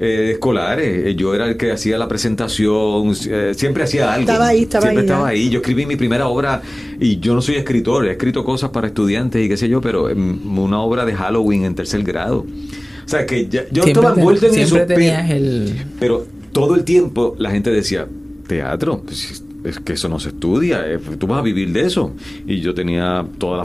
eh, escolares. Eh, Yo era el que hacía la presentación, eh, siempre hacía algo. Estaba ahí, estaba siempre ahí, estaba ahí. Yo escribí mi primera obra y yo no soy escritor, he escrito cosas para estudiantes y qué sé yo, pero em, una obra de Halloween en tercer grado. O sea que ya- yo Siempre estaba envuelto en eso. El... pero todo el tiempo la gente decía, teatro, pues, es que eso no se estudia, eh, tú vas a vivir de eso. Y yo tenía, toda la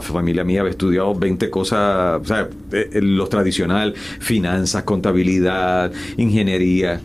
familia mía había estudiado 20 cosas, o sea, eh, eh, los tradicional, finanzas, contabilidad, ingeniería.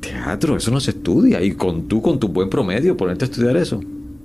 Teatro, eso no se estudia. Y con tú, con tu buen promedio, ponerte a estudiar eso.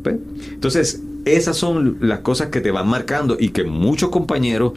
Entonces, esas son las cosas que te van marcando y que muchos compañeros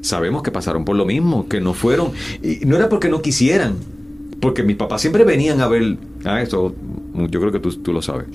sabemos que pasaron por lo mismo, que no fueron, y no era porque no quisieran, porque mis papás siempre venían a ver, ah, eso yo creo que tú, tú lo sabes.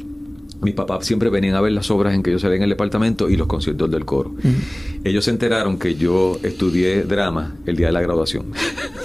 Mis papás siempre venían a ver las obras en que yo salía en el departamento y los conciertos del coro. Ellos se enteraron que yo estudié drama el día de la graduación.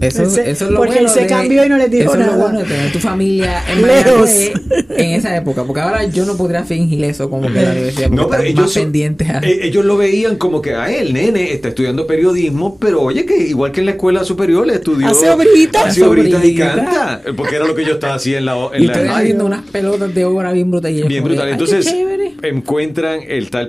Eso, Ese- eso es lo porque bueno él se de- cambió y no les dijo eso es nada. lo bueno de tener tu familia en Lejos. Mayagüez en esa época. Porque ahora yo no podría fingir eso como que la universidad. Porque No, pero ellos, más son- pendientes a... eh, ellos lo veían como que, ah, el nene está estudiando periodismo, pero oye, que igual que en la escuela superior le estudió. Hace obritas. Hace obritas y canta. Porque era lo que yo estaba haciendo en la, en y la haciendo unas pelotas de obra bien brutales. Bien como que, brutal. "Ay, qué Entonces, chévere". encuentran el tal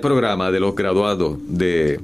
programa de los graduados de,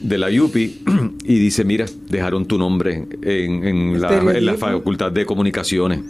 de la UPI y dice, mira, dejaron tu nombre en, en El la, en la. Facultad de Comunicaciones.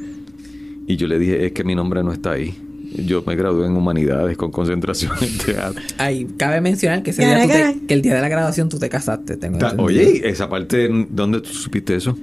Y yo le dije, es que mi nombre no está ahí. Yo me gradué en Humanidades con concentración en teatro. Ay, cabe mencionar que, ese día Gara, tú te- gara. que el día de la graduación tú te casaste. Tengo Ta-. Oye, esa parte, ¿dónde tú supiste eso?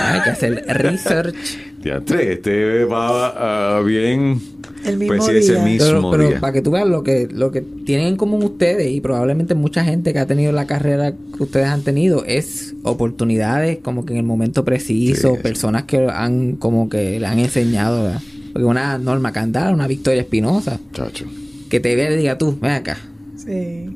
Hay que hacer research. Teatre, este va ah, bien. El mismo pues sí, ese día. mismo Pero, pero día. para que tú veas lo que, lo que tienen en común ustedes y probablemente mucha gente que ha tenido la carrera que ustedes han tenido es oportunidades como que en el momento preciso, sí. personas que han como que le han enseñado. ¿verdad? Porque una Norma Candal, una Victoria Espinosa, Chacho. que te vea y diga tú, ven acá, Sí.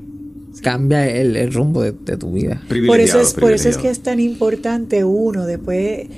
cambia el, el rumbo de, de tu vida. Por eso, es, por eso es que es tan importante uno, después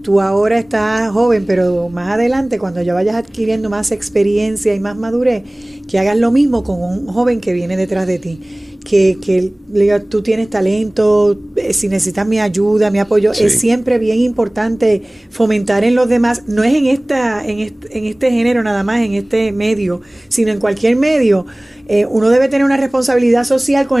tú ahora estás joven, pero más adelante, cuando ya vayas adquiriendo más experiencia y más madurez, que hagas lo mismo con un joven que viene detrás de ti. Que, que le diga, tú tienes talento, eh, si necesitas mi ayuda, mi apoyo, Sí. es siempre bien importante fomentar en los demás, no es en esta, en este, en este género nada más, en este medio, sino en cualquier medio. Eh, uno debe tener una responsabilidad social con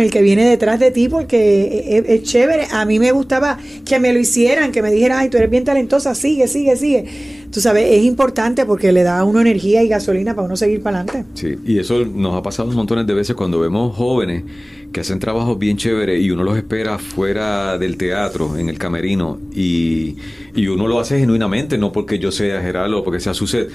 el que viene detrás de ti porque es, es chévere. A mí me gustaba que me lo hicieran, que me dijeran, ay, tú eres bien talentosa, sigue, sigue, sigue. Tú sabes, es importante porque le da a uno energía y gasolina para uno seguir para adelante. Sí, y eso nos ha pasado un montones de veces cuando vemos jóvenes que hacen trabajos bien chéveres y uno los espera fuera del teatro, en el camerino, y, y uno lo hace genuinamente, no porque yo sea Gerardo o porque sea Suset,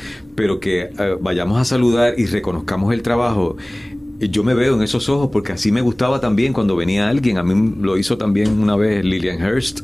pero que eh, vayamos a saludar y reconozcamos el trabajo. Y Yo me veo en esos ojos porque así me gustaba también cuando venía alguien. A mí lo hizo también una vez Lillian Hurst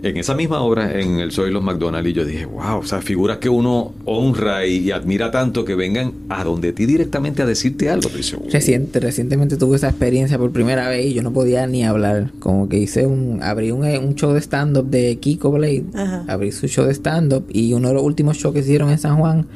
en esa misma obra en el Soy los McDonald's y yo dije, wow, o sea, figuras que uno honra y, y admira tanto que vengan a donde ti directamente a decirte algo. "Wow". Reciente, recientemente tuve esa experiencia por primera vez y yo no podía ni hablar. Como que hice un, abrí un, un show de stand-up de Kiko Blade. Ajá. Abrí su show de stand-up y uno de los últimos shows que hicieron en San Juan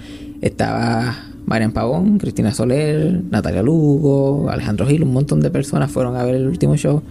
estaba Marian Pagón, Cristina Soler, Natalia Lugo, Alejandro Gil, un montón de personas fueron a ver el último show.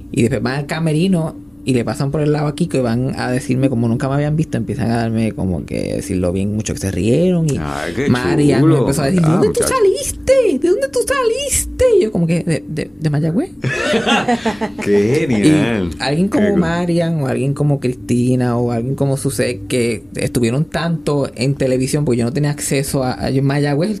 Y después van al camerino y le pasan por el lado a Kiko y van a decirme como nunca me habían visto, empiezan a darme como que decirlo bien mucho que se rieron y Ay, Marian me empezó a decir, ¿de Ah, dónde tú saliste? ¿De dónde tú saliste? Y yo como que, ¿de, de, de Mayagüez? Qué Y genial. alguien como. Marian o alguien como Cristina o alguien como Susé que estuvieron tanto en televisión porque yo no tenía acceso a, a yo Mayagüez,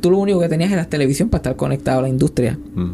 tú lo único que tenías era televisión para estar conectado a la industria. Mm.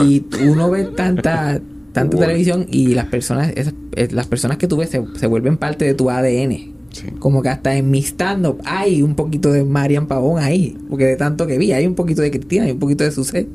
Y uno ve tanta tanta Ahora. televisión y las personas esas- eh, las personas que tú ves se, se vuelven parte de tu ADN. Sí. Como que hasta en mi stand-up hay un poquito de Marian Pavón ahí. Porque de tanto que vi, hay un poquito de Cristina, hay un poquito de Suset.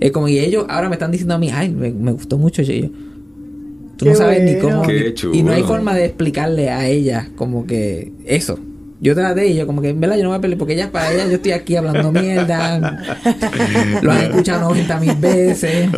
Es como, y ellos ahora me están diciendo a mí, ay, me, me gustó mucho. Y yo, tú no sabes ni cómo. Qué ni- chulo. y no hay forma de explicarle a ella como que eso. Yo traté y yo como que en verdad yo no voy a pelear porque ella para ella yo estoy aquí hablando mierda. Lo han escuchado 90 mil veces.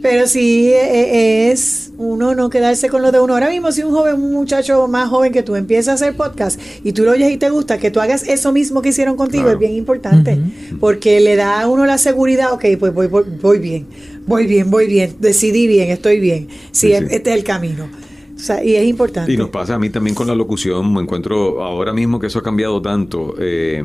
Pero sí eh, es uno no quedarse con lo de uno. Ahora mismo, si un joven, un muchacho más joven que tú empieza a hacer podcast y tú lo oyes y te gusta, que tú hagas eso mismo que hicieron contigo Claro. es bien importante. Porque le da a uno la seguridad, ok, pues voy, voy, voy bien, voy bien, voy bien, decidí bien, estoy bien. Sí, Sí, es- sí. este es el camino. O sea, y es importante. Y nos pasa a mí también con la locución. Me encuentro ahora mismo que eso ha cambiado tanto. Eh,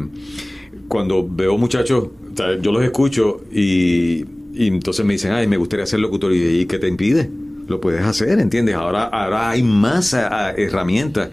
cuando veo muchachos, o sea, yo los escucho y, y entonces me dicen, ay, me gustaría ser locutor. Y, ¿y qué te impide? Lo puedes hacer, ¿entiendes? Ahora, ahora hay más ah, herramientas.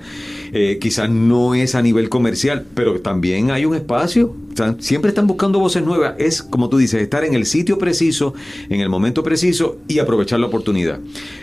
Eh, quizás no es a nivel comercial, pero también hay un espacio. O sea, siempre están buscando voces nuevas. Es, como tú dices, estar en el sitio preciso, en el momento preciso y aprovechar la oportunidad.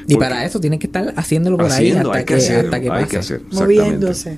Y Porque- para eso tienes que estar haciéndolo por haciendo, ahí hasta hay que, hasta que hay pase. que hacer. exactamente. moviéndose.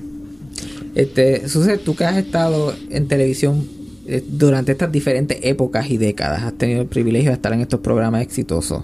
Este, Suce, tú que has estado en televisión eh, durante estas diferentes épocas y décadas, has tenido el privilegio de estar en estos programas exitosos.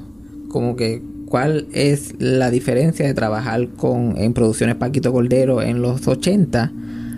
Como que, ¿cuál es la diferencia de trabajar con en producciones Paquito Cordero en los 80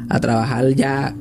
a trabajar ya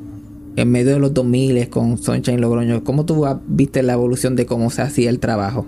en medio de los 2000 con Sunshine Logroño? ¿Cómo tú viste la evolución de cómo se hacía el trabajo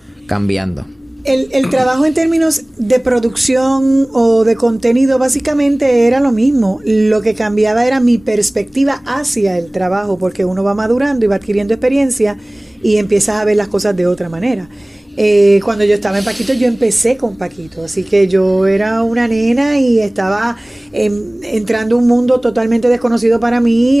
cambiando? El, el trabajo en términos de producción o de contenido básicamente era lo mismo. Lo que cambiaba era mi perspectiva hacia el trabajo, porque uno va madurando y va adquiriendo experiencia y empiezas a ver las cosas de otra manera. Eh, cuando yo estaba en Paquito, yo empecé con Paquito, así que yo era una nena y estaba em, entrando a un mundo totalmente desconocido para mí,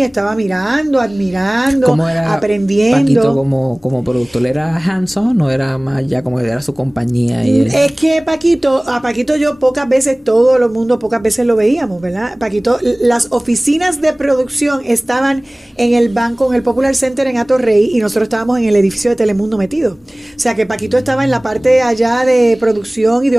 estaba mirando, admirando, ¿Cómo era aprendiendo. Paquito como, como productor? ¿Era hands-on no era más ya como era su compañía? Y él- Es que Paquito, a Paquito yo pocas veces, todo el mundo pocas veces lo veíamos, ¿verdad? Paquito, las oficinas de producción estaban en el banco, en el Popular Center en Atorrey y nosotros estábamos en el edificio de Telemundo metido. O sea que Paquito estaba en la parte allá de producción y de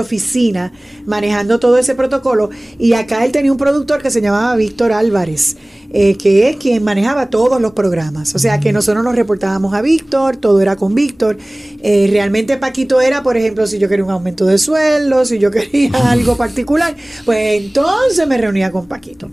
oficina, manejando todo ese protocolo y acá él tenía un productor que se llamaba Víctor Álvarez. eh, que es quien manejaba todos los programas. O sea que nosotros nos reportábamos a Víctor, todo era con Víctor. Eh, realmente Paquito era, por ejemplo, si yo quería un aumento de sueldo, si yo quería algo particular, pues entonces me reunía con Paquito.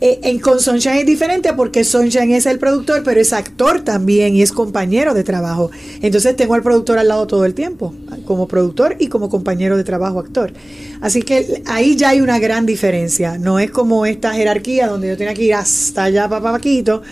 Eh, en, con Sunshine es diferente porque Sunshine es el productor, pero es actor también y es compañero de trabajo. Entonces tengo al productor al lado todo el tiempo, como productor y como compañero de trabajo actor. Así que ahí ya hay una gran diferencia. No es como esta jerarquía donde yo tenía que ir hasta allá para Paquito.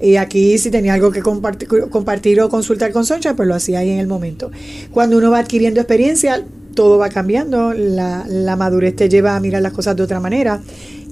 Y aquí si tenía algo que compartir, compartir o consultar con Soncha, pues lo hacía ahí en el momento. Cuando uno va adquiriendo experiencia, todo va cambiando, la, la madurez te lleva a mirar las cosas de otra manera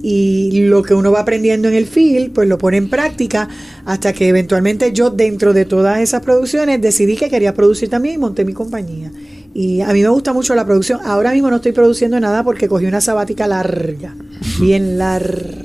y lo que uno va aprendiendo en el field, pues lo pone en práctica hasta que eventualmente yo dentro de todas esas producciones decidí que quería producir también y monté mi compañía. Y a mí me gusta mucho la producción. Ahora mismo no estoy produciendo nada porque cogí una sabática larga, bien larga.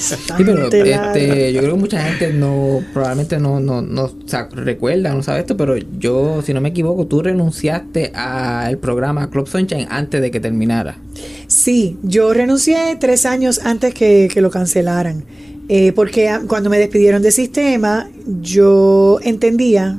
Sí, pero este, yo creo que mucha gente no, probablemente no, no, no o sea, recuerda, no sabe esto, pero yo, si no me equivoco, tú renunciaste al programa Club Sunshine antes de que terminara. Sí, yo renuncié tres años antes que, que lo cancelaran, eh, porque cuando me despidieron de sistema, yo entendía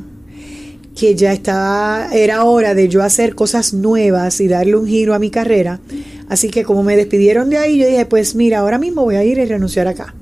que ya estaba, era hora de yo hacer cosas nuevas y darle un giro a mi carrera. Así que como me despidieron de ahí, yo dije, pues mira, ahora mismo voy a ir y renunciar acá.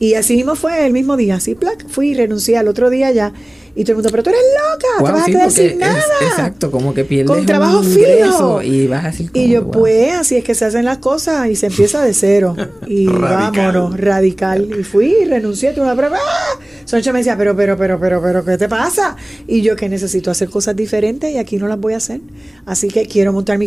Y así mismo fue el mismo día, así, plac, fui y renuncié al otro día ya. Y todo el mundo, pero tú eres loca, te Wow, vas a quedar sin nada. es- exacto, como que pierdes Con trabajo un fijo. y vas a decir como Y yo, wow. pues, así es que se hacen las cosas y se empieza de cero. Y Radical. vámonos, radical. Y fui y renuncié, tuve una prueba. ¡Ah! Soncha me decía, pero, pero, pero, pero, pero, ¿qué te pasa? Y yo que necesito hacer cosas diferentes y aquí no las voy a hacer. Así que quiero montar mi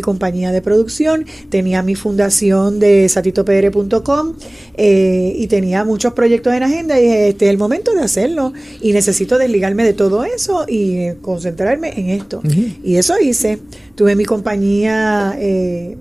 compañía de producción. Tenía mi fundación de satitopr.com eh, y tenía muchos proyectos en agenda y dije, este es el momento de hacerlo. Y necesito desligarme de todo eso y eh, concentrarme en esto. Y eso hice. Tuve mi compañía eh,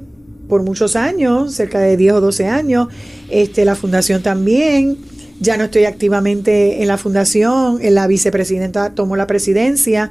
por muchos años, cerca de 10 o 12 años. Este, la fundación también. Ya no estoy activamente en la fundación. En la vicepresidenta tomó la presidencia.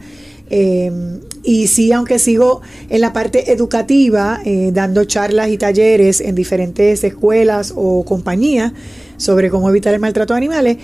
Eh, y sí, aunque sigo en la parte educativa, eh, dando charlas y talleres en diferentes escuelas o compañías sobre cómo evitar el maltrato de animales,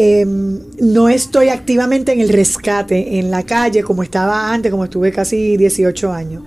eh, no estoy activamente en el rescate en la calle como estaba antes, como estuve casi 18 años.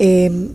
Eh,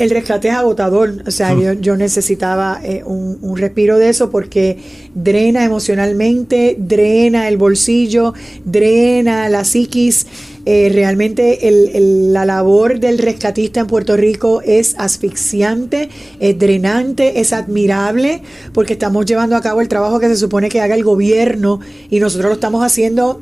el rescate es agotador, o sea, yo, yo necesitaba eh, un, un respiro de eso porque drena emocionalmente, drena el bolsillo, drena la psiquis. Eh, realmente el- el- la labor del rescatista en Puerto Rico es asfixiante, es drenante, es admirable, porque estamos llevando a cabo el trabajo que se supone que haga el gobierno y nosotros lo estamos haciendo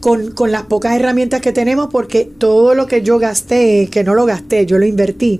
con, con las pocas herramientas que tenemos, porque todo lo que yo gasté, que no lo gasté, yo lo invertí,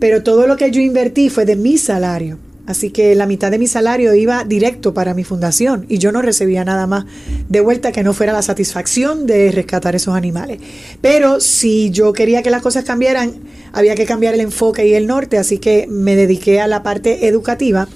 pero todo lo que yo invertí fue de mi salario. Así que la mitad de mi salario iba directo para mi fundación y yo no recibía nada más de vuelta que no fuera la satisfacción de rescatar esos animales. Pero si yo quería que las cosas cambiaran, había que cambiar el enfoque y el norte, así que me dediqué a la parte educativa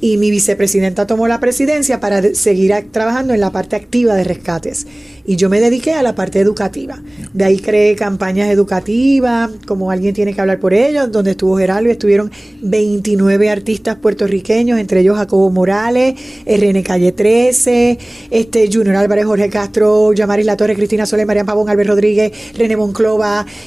y mi vicepresidenta tomó la presidencia para seguir trabajando en la parte activa de rescates. Y yo me dediqué a la parte educativa. De ahí creé campañas educativas, como alguien tiene que hablar por ellos, donde estuvo Geraldo y estuvieron 29 artistas puertorriqueños, entre ellos Jacobo Morales, RN Calle 13, este Junior Álvarez, Jorge Castro, Yamaris La Torre, Cristina Soler, Marian Pavón, Albert Rodríguez, René Monclova,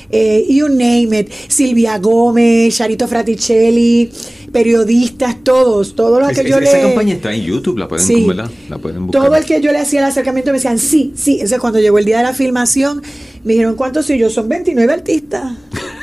eh, you name it, Silvia Gómez, Charito Fraticelli, periodistas, todos, todos los Esa, que yo esa le... campaña está en YouTube, la pueden, Sí. La pueden buscar. Todo el que yo le hacía el acercamiento me decían, sí, sí. Entonces, cuando llegó el día de la filmación, me dijeron, ¿cuántos soy yo? Son 29 artistas.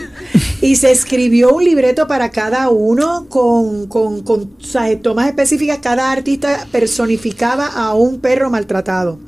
y se escribió un libreto para cada uno con, con, con o sea, tomas específicas. Cada artista personificaba a un perro maltratado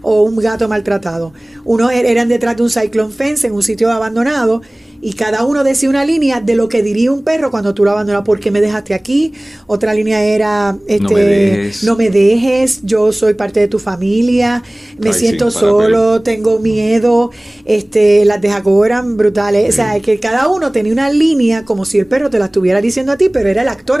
o un gato maltratado. Unos er- eran detrás de un cyclone fence en un sitio abandonado y cada uno decía una línea de lo que diría un perro cuando tú lo abandonas. ¿Por qué me dejaste aquí? Otra línea era, este, No me dejes. no me dejes, yo soy parte de tu familia, me Ay, siento solo, tengo miedo, este, las de Jacobo eran brutales, o sea, que cada uno tenía una línea como si el perro te la estuviera diciendo a ti, pero era el actor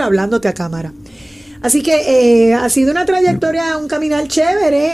hablándote a cámara. Así que eh, ha sido una trayectoria, un caminar chévere,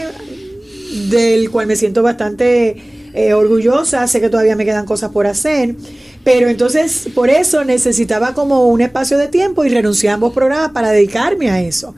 del cual me siento bastante eh, orgullosa, sé que todavía me quedan cosas por hacer, pero entonces por eso necesitaba como un espacio de tiempo y renuncié a ambos programas para dedicarme a eso.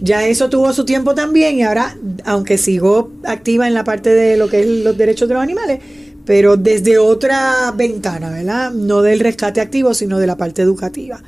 Ya eso tuvo su tiempo también y ahora, aunque sigo activa en la parte de lo que es los derechos de los animales, pero desde otra ventana, ¿verdad? No del rescate activo, sino de la parte educativa.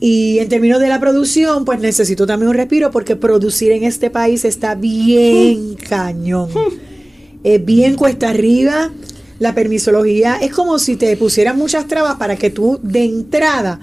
Y en términos de la producción, pues necesito también un respiro porque producir en este país está bien cañón. Es bien cuesta arriba. La permisología es como si te pusieran muchas trabas para que tú de entrada,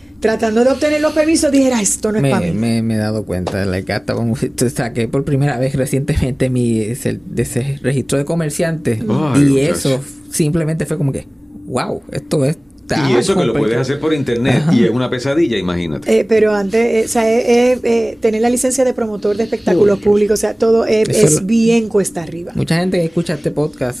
tratando de obtener los permisos, dijeras, esto no es para Me, mí. me, me he dado cuenta, like, hasta como saqué por primera vez recientemente mi ese, de ese registro de comerciante Ay, y muchacho. eso simplemente fue como que, wow, esto es Y eso que lo complejo". puedes hacer por internet y es una pesadilla, imagínate. Eh, pero antes, eh, o sea, es- es, eh, tener la licencia de promotor de espectáculos públicos, o sea, todo es, bien cuesta arriba. Mucha gente que escucha este podcast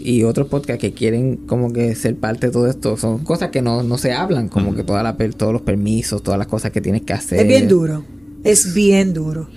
y otros podcasts que quieren como que ser parte de todo esto son cosas que no, no se hablan, como que toda la, per- todos los permisos, todas las cosas que tienes que hacer. Es bien duro, es bien duro.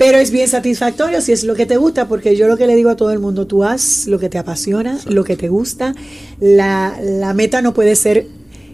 Pero es bien satisfactorio si es lo que te gusta, porque yo lo que le digo a todo el mundo, tú haz lo que te apasiona, lo que te gusta. La, la meta no puede ser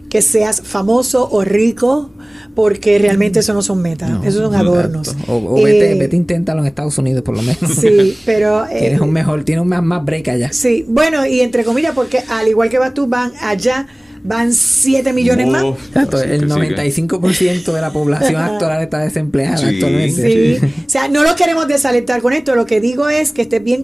que seas famoso o rico, porque realmente eso no son metas, No, esos son exacto. adornos. O, o vete, Eh, vete inténtalo en Estados Unidos por lo menos. Sí, pero... eh, tienes un mejor, tienes un más, más break allá. Sí, bueno, y entre comillas, porque al igual que vas tú, van allá, van 7 millones más. Oh, Exacto, así el que sigue. 95% de la población actual está desempleada Sí, actualmente. Sí. O sea, no lo queremos desalentar con esto. Lo que digo es que estés bien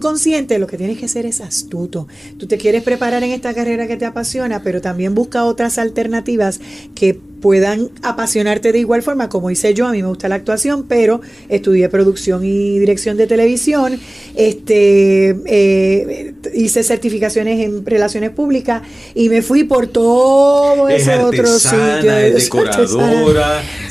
consciente. Lo que tienes que hacer es astuto. Tú te quieres preparar en esta carrera que te apasiona, pero también busca otras alternativas que puedan apasionarte de igual forma, como hice yo. A mí me gusta la actuación, pero estudié producción y dirección de televisión. Este, eh, hice certificaciones en relaciones públicas y me fui por todo Es ese otro sitio. es artesana. decoradora. O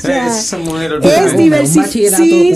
sea, Esa mujer es, diversi- sí,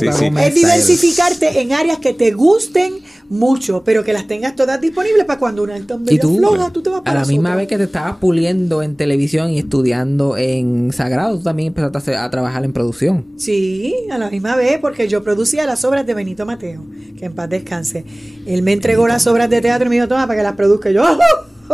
diversificarte en áreas que te gusten mucho, pero que las tengas todas disponibles para cuando una está medio tú, floja, tú te vas a para la las misma vez que te estabas puliendo en televisión y estudiando en Sagrado, tú también empezaste a, hacer- a trabajar en producción. Sí, a la misma vez, porque yo producía las obras de Benito Mateo, que en paz descanse. Él me entregó las obras de teatro y me dijo, toma, para que las produzca. Y yo, "Oh,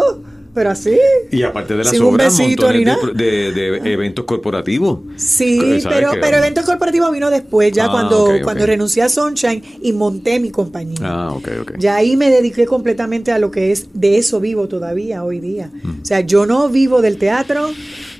oh, pero así. Y aparte de las obras, montones de, de- de eventos corporativos. Sí, ¿Sabes pero, pero eventos corporativos vino después, ya Ah, cuando, cuando renuncié a Sunshine y monté mi compañía. Ah, ok, ok. Ya ahí me dediqué completamente a lo que es, de eso vivo todavía hoy día. Mm. O sea, yo no vivo del teatro,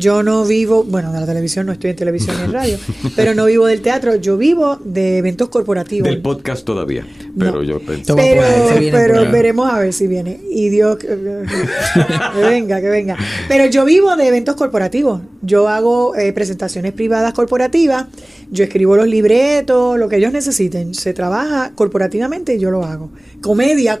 yo no vivo, bueno, de la televisión, no estoy en televisión ni en radio, pero no vivo del teatro, yo vivo de eventos corporativos. Del podcast todavía. Pero No. yo pensé. Pero, pero veremos a ver si viene. Y Dios, que, que venga, que venga. Pero yo vivo de eventos corporativos. Yo hago eh, presentaciones privadas corporativas. Yo escribo los libretos, lo que ellos necesiten. Se trabaja corporativamente y yo lo hago. Comedia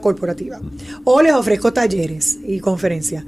corporativa. O les ofrezco talleres y conferencias.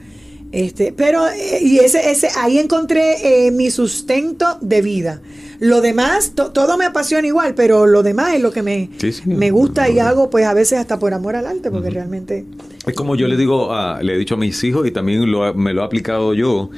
Este, pero eh, y ese, ese, ahí encontré eh, mi sustento de vida. Lo demás, to- todo me apasiona igual, pero lo demás es lo que me, Sí, sí. me gusta y hago, pues a veces hasta por amor al arte, porque realmente Es como yo le digo, a- le he dicho a mis hijos y también lo, me lo he aplicado yo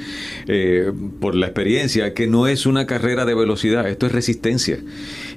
eh, por la experiencia, que no es una carrera de velocidad, esto es resistencia.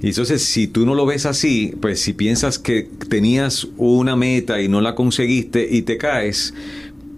Y entonces, si tú no lo ves así, pues si piensas que tenías una meta y no la conseguiste y te caes,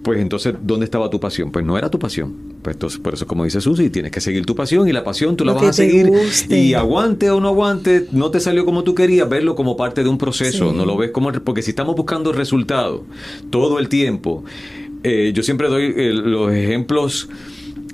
pues entonces, ¿dónde estaba tu pasión? Pues no era tu pasión. Pues entonces, por eso, como dice Susi, tienes que seguir tu pasión y la pasión tú la Lo vas a seguir. guste. Y aguante o no aguante, no te salió como tú querías, verlo como parte de un proceso, Sí. no lo ves como... Porque si estamos buscando resultados todo el tiempo, eh, yo siempre doy eh, los ejemplos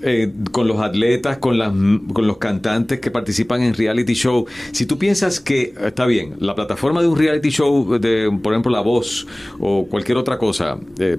eh, con los atletas, con, las, con los cantantes que participan en reality show. Si tú piensas que, está bien, la plataforma de un reality show, de, por ejemplo, La Voz o cualquier otra cosa, eh,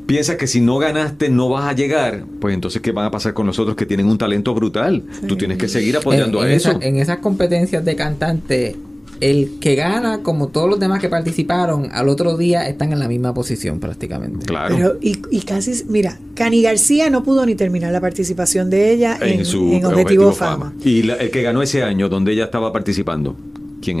piensas que si no ganaste no vas a llegar, pues entonces, ¿qué van a pasar con nosotros que tienen un talento brutal? Tú tienes que seguir apoyando en, a eso. esa- en esas competencias de cantante, el que gana, como todos los demás que participaron, al otro día están en la misma posición prácticamente. Claro. Pero, y, y casi, mira, Cani García no pudo ni terminar la participación de ella en, en su en Objetivo, Fama. Y la- el que ganó ese año, donde ella estaba participando, ¿quién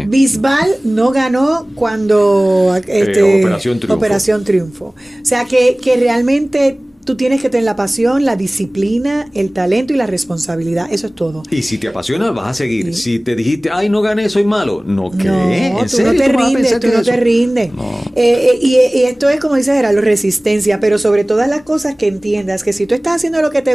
es? Bisbal no ganó cuando este, Eh, Operación Triunfo. Operación Triunfo. O sea que, que realmente tú tienes que tener la pasión, la disciplina, el talento y la responsabilidad. Eso es todo. Y si te apasiona, vas a seguir. Sí. Si te dijiste, ay, no gané, soy malo. No, ¿qué? No, ¿En tú serio? no te rindes, tú no te rindes. No. Eh, eh, y, y esto es, como dice Gerardo, resistencia, pero sobre todas las cosas que entiendas que si tú estás haciendo lo que te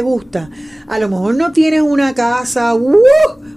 gusta, a lo mejor no tienes una casa, ¡uh!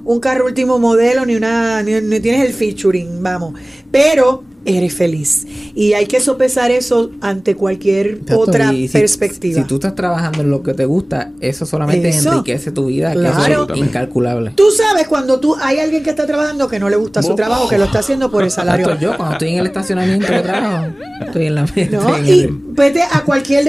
un carro último modelo, ni una ni, ni tienes el featuring, vamos, pero eres feliz. Y hay que sopesar eso ante cualquier Exacto, otra y si- perspectiva. Si tú estás trabajando en lo que te gusta, eso solamente Eso. enriquece tu vida, que Claro. eso es incalculable. Tú sabes cuando tú hay alguien que está trabajando que no le gusta su trabajo, que lo está haciendo por el salario. Exacto, yo cuando estoy en el estacionamiento de trabajo, estoy en la ¿no? estoy en Y el- vete a cualquier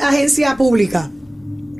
agencia pública.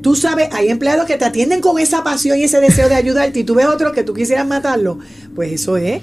Tú sabes, hay empleados que te atienden con esa pasión y ese deseo de ayudarte y tú ves otros que tú quisieras matarlo. Pues eso es.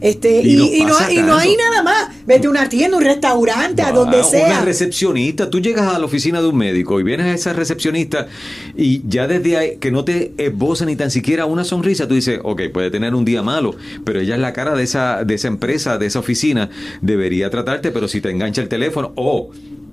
Este, Y y, no, y no hay nada más. Vete a una tienda, un restaurante, a donde Una sea. recepcionista, tú llegas a la oficina de un médico y vienes a esa recepcionista y ya desde ahí que no te esboza ni tan siquiera una sonrisa, tú dices, ok, puede tener un día malo, pero ella es la cara de esa, de esa empresa, de esa oficina, debería tratarte, pero si te engancha el teléfono o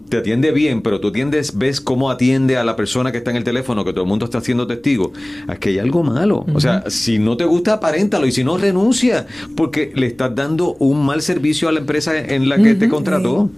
te atiende bien, pero tú atiendes, ves cómo atiende a la persona que está en el teléfono, que todo el mundo está haciendo testigo, es que hay algo malo. O sea, si no te gusta, aparéntalo y si no, renuncia, porque le estás dando un mal servicio a la empresa en la que te contrató.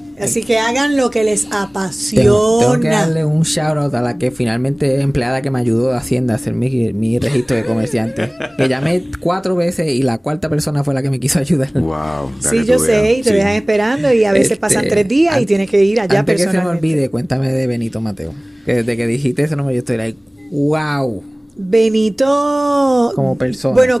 Así que hagan lo que les apasiona. tengo que darle un shout out a la que finalmente empleada que me ayudó de Hacienda a hacer mi, mi registro de comerciante. Que llamé cuatro veces y la cuarta persona fue la que me quiso ayudar. Wow. Sí, yo sé, y te dejan esperando y a veces Este, pasan tres días y tienes que ir allá Antes que se me olvide, cuéntame de Benito Mateo. Que desde que dijiste ese nombre yo estoy like, wow. Benito. Como persona. Bueno,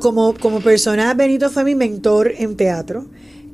como, como persona, Benito fue mi mentor en teatro.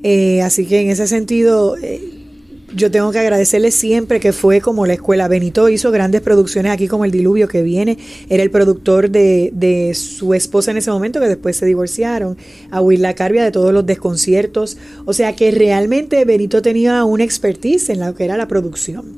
Eh, así que en ese sentido, eh, yo tengo que agradecerle siempre que fue como la escuela. Benito hizo grandes producciones aquí, como El Diluvio que viene. Era el productor de, de su esposa en ese momento, que después se divorciaron. A Willa Carbia de todos los desconciertos. O sea que realmente Benito tenía una expertise en lo que era la producción.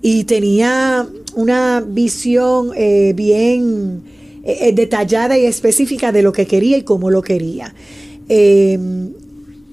Y tenía una visión eh, bien eh, eh, detallada y específica de lo que quería y cómo lo quería. Eh,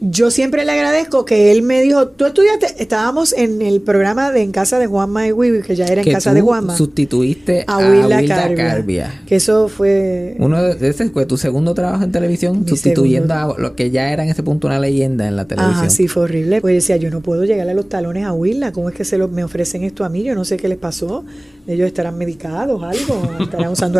yo siempre le agradezco que él me dijo, tú estudiaste, estábamos en el programa de En Casa de Juanma y Wibi, que ya era en Casa tú de Juanma, sustituiste a a Wilda Wilda Carbia, Carbia. Que eso fue... Uno de ese fue tu segundo trabajo en televisión, sustituyendo segundo. a lo que ya era en ese punto una leyenda en la televisión. Ajá, sí, fue horrible. Pues decía, yo no puedo llegarle a los talones a Willa. ¿Cómo es que se lo, me ofrecen esto a mí? Yo no sé qué les pasó. Ellos estarán medicados, algo, estarán usando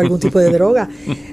algún tipo de droga,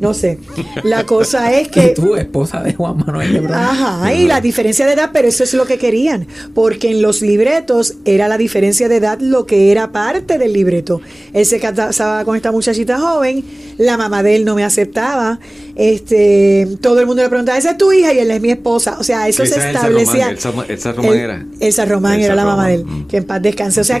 no sé. La cosa es que... Tú, esposa de Juan Manuel. Ajá, y la diferencia de edad, pero eso es lo que querían, porque en los libretos era la diferencia de edad lo que era parte del libreto. Él se casaba con esta muchachita joven, la mamá de él no me aceptaba, este, todo el mundo le preguntaba, esa es tu hija y él es mi esposa, o sea, eso se Elsa establecía. Román, Elsa- Elsa Román El- era. Elsa Román Elsa era la mamá de él, que en paz descanse. O sea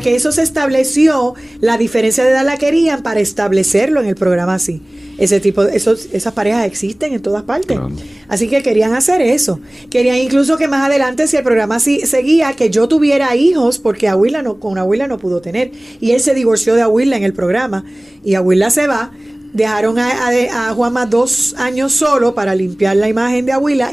que eso se estableció, la diferencia de edad la querían para establecerlo en el programa así. Ese tipo, esos, esas parejas existen en todas partes. Claro. Así que querían hacer eso. Querían incluso que más adelante, si el programa sí seguía, que yo tuviera hijos, porque Abuela no, con Abuela no pudo tener. Y él se divorció de Abuela en el programa. Y Abuela se va. Dejaron a, a, a Juanma dos años solo para limpiar la imagen de Abuela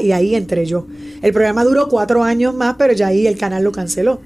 y ahí entré yo. El programa duró cuatro años más, pero ya ahí el canal lo canceló.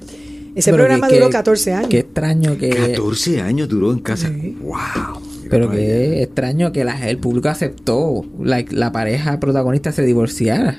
Ese Pero programa que- duró que- 14 años. Qué extraño que... 14 años duró en casa. ¡Wow! Pero que extraño que la- el público aceptó la, la pareja protagonista se divorciara.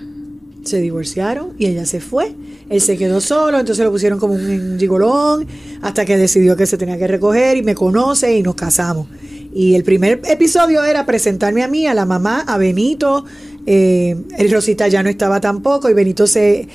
se divorciaron y ella se fue. Él se quedó solo, entonces lo pusieron como un gigolón hasta que decidió que se tenía que recoger y me conoce y nos casamos. Y el primer episodio era presentarme a mí, a la mamá, a Benito. Eh, el Rosita ya no estaba tampoco y Benito se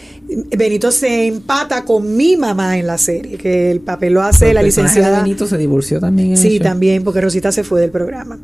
Benito se empata con mi mamá en la serie, que el papel lo hace la de licenciada. Benito se divorció también. Sí, también, porque Rosita se fue del programa.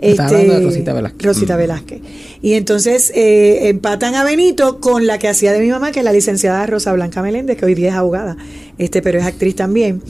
De Rosita Velázquez. Rosita Velázquez. Y entonces eh, empatan a Benito con la que hacía de mi mamá, que es la licenciada Rosa Blanca Meléndez, que hoy día es abogada, este, pero es actriz también.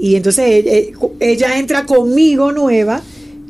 Y entonces ella, ella entra conmigo nueva,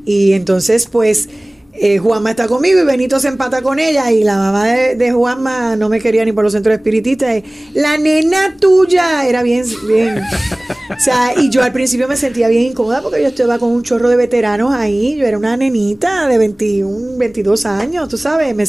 y entonces pues eh, Juanma está conmigo y Benito se empata con ella y la mamá de, de Juanma no me quería ni por los centros espiritistas. y, la nena tuya era bien, bien. O sea, y yo al principio me sentía bien incómoda porque yo estaba con un chorro de veteranos ahí. Yo era una nenita de 21, 22 años, tú sabes. me-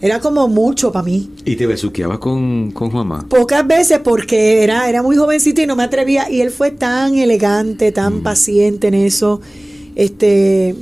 era como mucho para mí. ¿Y te besuqueabas con, con Juanma? Pocas veces porque era, era muy jovencita y no me atrevía. Y él fue tan elegante, tan paciente en eso. Este.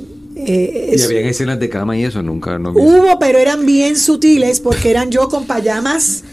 Eh, ¿Y habían escenas de cama y eso? Nunca, no. Hubo, pero eran bien sutiles porque eran yo con payamas.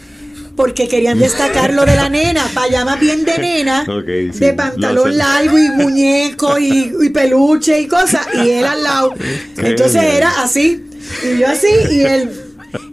Porque querían destacar lo de la nena, payamas bien de nena, sí, de pantalón largo y muñeco y, y peluche y cosas, y él al lado. Entonces era así, y yo así, y él.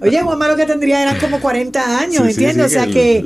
Oye, Juanma lo que tendría eran como 40 años, Sí, ¿entiendes? sí, o sea que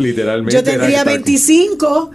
yo tendría que- 25.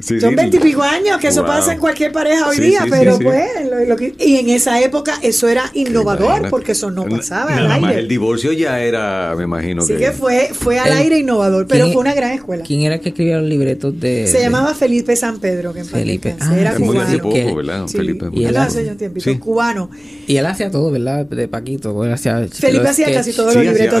Sí, Son sí. veintipico años, que eso Wow. pasa en cualquier pareja hoy Sí, día, sí, pero sí, sí. pues, lo- lo que- y en esa época eso era innovador, porque eso no pasaba al Nada más aire. el divorcio ya era, me imagino Así que... que fue, fue al El- aire innovador, pero ¿quién- fue una gran escuela. ¿Quién era el que escribía los libretos de...? Se de- llamaba Felipe San Pedro, que en Felipe. Ah, era cubano. poco, ¿verdad? Sí. Felipe. Y él hace- un tiempito, Sí. cubano. Y él hacía todo, ¿verdad? De Paquito. él hacía Felipe hacía casi todos Sí, los libretos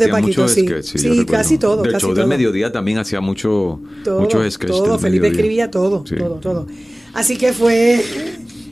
de Paquito, sí. Sí, casi todo, Del show del mediodía también hacía muchos sketches todo. Felipe escribía todo, Sí. todo, todo. Así que fue,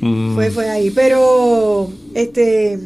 Mm. fue, fue ahí. Pero, este,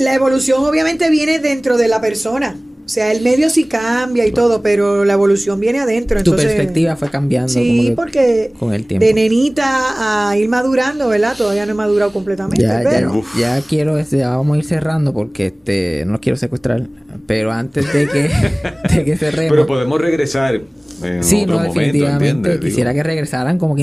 la evolución obviamente viene dentro de la persona. O sea, el medio sí cambia y todo, pero la evolución viene adentro. Tu entonces- perspectiva fue cambiando. como Sí, que porque con el tiempo. de nenita a ir madurando, ¿verdad? Todavía no he madurado completamente, Ya, ya, pero... Uf. ya quiero, este, ya vamos a ir cerrando porque este, no los quiero secuestrar. Pero antes de que, de que cerremos. Pero podemos regresar en Sí, otro no, momento, definitivamente. ¿entiendes? Digo, Quisiera que regresaran como que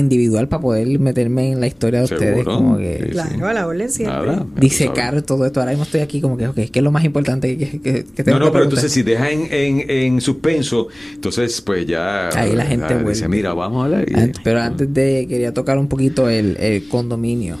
individual para poder meterme en la historia de ustedes. Seguro, Como que sí. Claro, a la orden siempre. Nada, disecar todo esto. Ahora mismo estoy aquí como que, ok, ¿qué es lo más importante que, que, que tengo No, no, que pero preguntar? entonces si deja en, en, en suspenso, entonces pues ya... Ahí la gente dice, mira, vamos a hablar. y- pero antes de, quería tocar un poquito el, el condominio,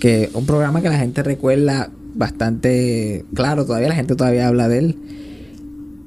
que un programa que la gente recuerda bastante claro, todavía la gente todavía habla de él.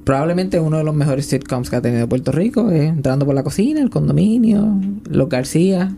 Probablemente uno de los mejores sitcoms que ha tenido Puerto Rico es Entrando por la Cocina, El Condominio, Los García.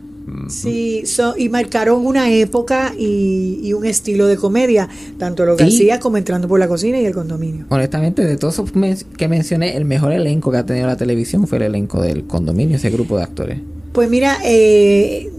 Sí, so- y marcaron una época y, y un estilo de comedia, tanto los Sí. García como entrando por la cocina y el condominio. Honestamente, de todos esos men- que mencioné, el mejor elenco que ha tenido la televisión fue el elenco del Condominio, ese grupo de actores. Pues mira, eh,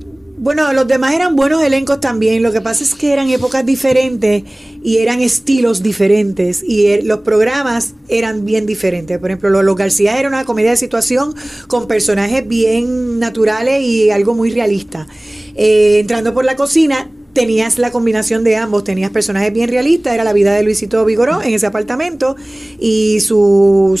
bueno, los demás eran buenos elencos también. Lo que pasa es que eran épocas diferentes y eran estilos diferentes y eh, los programas eran bien diferentes. Por ejemplo, Los García era una comedia de situación con personajes bien naturales y algo muy realista. Eh, entrando por la cocina, tenías la combinación de ambos, tenías personajes bien realistas, era la vida de Luisito Vigoró en ese apartamento y su,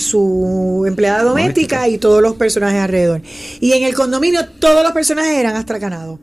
su empleada doméstica y todos los personajes alrededor. Y en el condominio todos los personajes eran astracanados.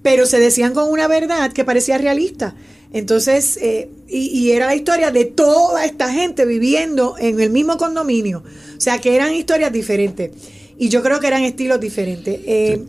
pero se decían con una verdad que parecía realista. Entonces, eh, y, y era la historia de toda esta gente viviendo en el mismo condominio. O sea, que eran historias diferentes. Y yo creo que eran estilos diferentes. Eh,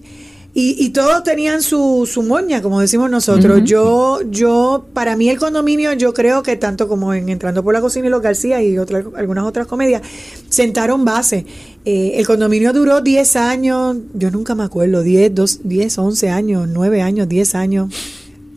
y, y todos tenían su, su moña, como decimos nosotros. Yo, yo, para mí el condominio, yo creo que tanto como en Entrando por la Cocina y los García y otras, algunas otras comedias, sentaron base. Eh, el condominio duró 10 años, yo nunca me acuerdo, 10, 2, 10, 11 años, 9 años, 10 años.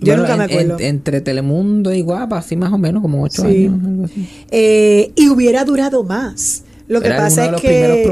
Yo Bueno, nunca me acuerdo. en- entre Telemundo y Guapa, así más o menos, como ocho Sí. años. algo así. Eh, y hubiera durado más. Lo que pasa es que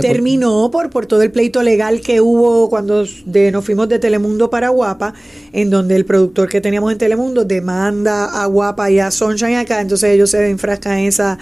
terminó por, por todo el pleito legal que hubo cuando de, nos fuimos de Telemundo para Guapa, en donde el productor que teníamos en Telemundo demanda a Guapa y a Sunshine acá, entonces ellos se enfrascan en esa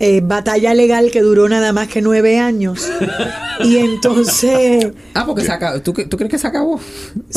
eh, batalla legal que duró nada más que nueve años. y entonces Ah, porque se acabó. ¿Tú, tú crees que se acabó? se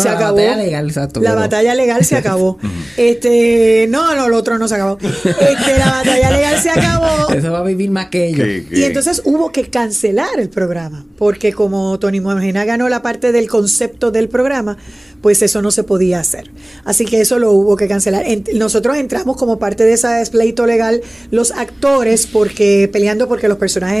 Bueno, la acabó. batalla legal, exacto. La pero- batalla legal se acabó. este, no, no, lo otro no se acabó. Este, la batalla legal se acabó. Eso va a vivir más que ellos. Y entonces hubo que cancelar el programa, porque como Tony Monagena ganó la parte del concepto del programa, pues eso no se podía hacer. Así que eso lo hubo que cancelar. En- nosotros entramos como parte de ese pleito legal los actores porque peleando porque los personajes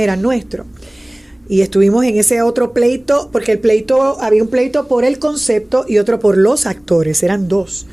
eran nuestros. Y estuvimos en ese otro pleito, porque el pleito, había un pleito por el concepto y otro por los actores, eran dos.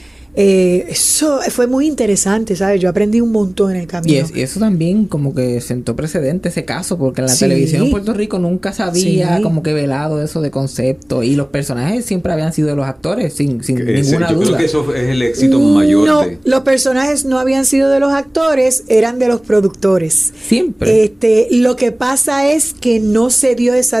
Eh, eso fue muy interesante, ¿sabes? Yo aprendí un montón en el camino. Y, es- y eso también como que sentó precedente ese caso, porque en la Sí. televisión en Puerto Rico nunca se había Sí. como que velado eso de concepto y los personajes siempre habían sido de los actores, sin, sin ninguna yo duda. creo que eso es el éxito mayor No, de... los personajes no habían sido de los actores, eran de los productores. Siempre. Este, lo que pasa es que no se dio esa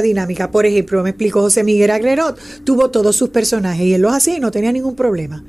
dinámica. Por ejemplo, me explicó José Miguel Agrerot, tuvo todos sus personajes y él los hacía y no tenía ningún problema.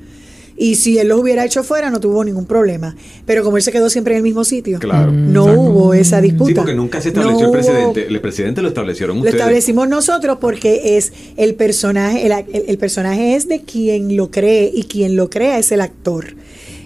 Y si él los hubiera hecho fuera, no tuvo ningún problema. Pero como él se quedó siempre en el mismo sitio, Claro. no Exacto. hubo esa disputa. Sí, porque nunca se estableció No el hubo- presidente. El presidente lo establecieron lo ustedes. establecimos nosotros porque es el personaje, el, el- el personaje es de quien lo cree y quien lo crea es el actor.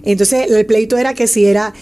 Entonces el pleito era que si era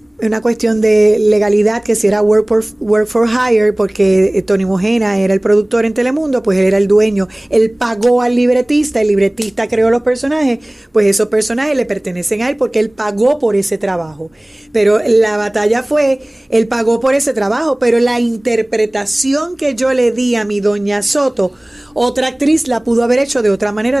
una cuestión de legalidad, que si era work for, work for hire, porque eh, Tony Mojena era el productor en Telemundo, pues él era el dueño. Él pagó al libretista, el libretista creó los personajes, pues esos personajes le pertenecen a él porque él pagó por ese trabajo. Pero la batalla fue, él pagó por ese trabajo, pero la interpretación que yo le di a mi doña Soto, otra actriz la pudo haber hecho de otra manera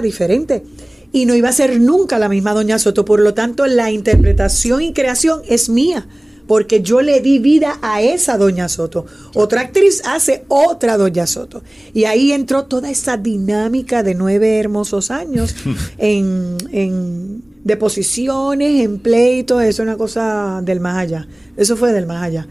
diferente. Y no iba a ser nunca la misma doña Soto. Por lo tanto, la interpretación y creación es mía. Porque yo le di vida a esa doña Soto. Otra actriz hace otra doña Soto. Y ahí entró toda esa dinámica de nueve hermosos años en, en deposiciones, en pleitos. Eso es una cosa del más allá. Eso fue del más allá.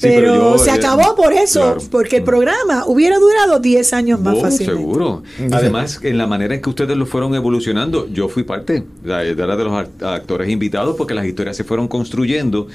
Sí, pero pero yo, se eh, acabó por eso, claro. porque el programa hubiera durado 10 años más Oh, fácilmente. seguro. Además, en la manera en que ustedes lo fueron evolucionando, yo fui parte la- era de los act- actores invitados porque las historias se fueron construyendo.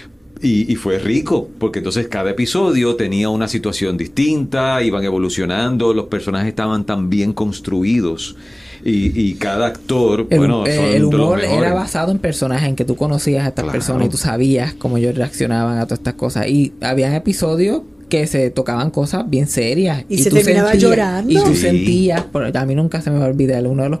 Y, y fue rico, porque entonces cada episodio tenía una situación distinta, iban evolucionando, los personajes estaban tan bien construidos. Y, y cada actor, El, bueno, eh, son el los humor era basado en personajes en que tú conocías a estas Claro. personas y tú sabías cómo ellos reaccionaban a todas estas cosas. Y habían episodios que se tocaban cosas bien serias. Y se tú terminaba llorando. Y tú Sí. sentías, pero a mí nunca se me va a olvidar uno de los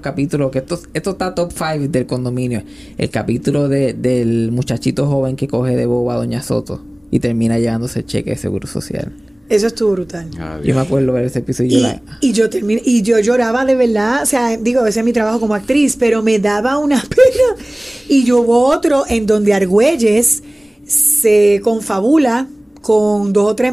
capítulos, que esto, esto está top 5 del condominio. El capítulo de, del muchachito joven que coge de boba a Doña Soto y termina llevándose el cheque de seguro social. Eso estuvo brutal. Adiós. Yo me acuerdo ver ese episodio. y Y, la- y yo terminé, y yo lloraba de verdad, o sea, digo, ese es mi trabajo como actriz, pero me daba una pena. Y yo hubo otro en donde Argüelles se confabula con dos o tres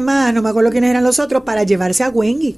más, no me acuerdo quiénes eran los otros, para llevarse a Wengi.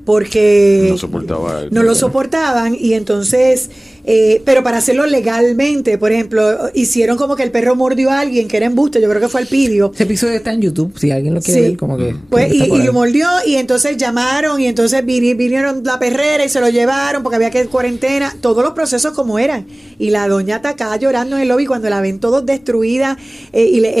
Porque No soportaba el- no lo soportaban y entonces, eh, pero para hacerlo legalmente, por ejemplo, hicieron como que el perro mordió a alguien que era embuste, yo creo que fue el pidio. Ese episodio está en YouTube, si alguien lo quiere Sí. ver, como que... Pues, y, lo mordió y entonces llamaron y entonces vini- vinieron la perrera y se lo llevaron porque había que cuarentena, todos los procesos como eran. Y la doña atacada llorando en el lobby cuando la ven todos destruida eh, y le-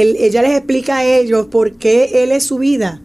él- ella les explica a ellos por qué él es su vida.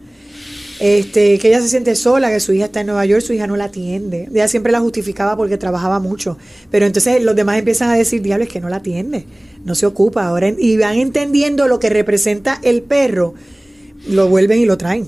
Este, que ella se siente sola, que su hija está en Nueva York, su hija no la atiende. Ella siempre la justificaba porque trabajaba mucho. Pero entonces los demás empiezan a decir, diablo, es que no la atiende, no se ocupa. ahora Y van entendiendo lo que representa el perro, lo vuelven y lo traen.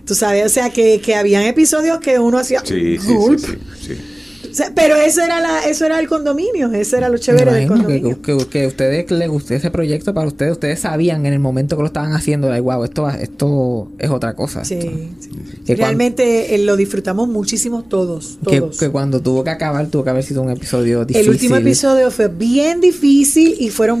Tú sabes, o sea, que, que habían episodios que uno hacía... Sí, sí, sí, gulp. sí, sí. O sea, pero eso era la, eso era el condominio, eso era lo chévere del condominio. que, que, que ustedes les gustó ese proyecto para ustedes, ustedes sabían en el momento que lo estaban haciendo, like, wow, esto, esto es otra cosa. Sí, sí. Que Realmente eh, lo disfrutamos muchísimo todos, Que, todos. que cuando tuvo que acabar, tuvo que haber sido un episodio difícil. El último episodio fue bien difícil y fueron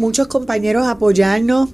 muchos compañeros a apoyarnos.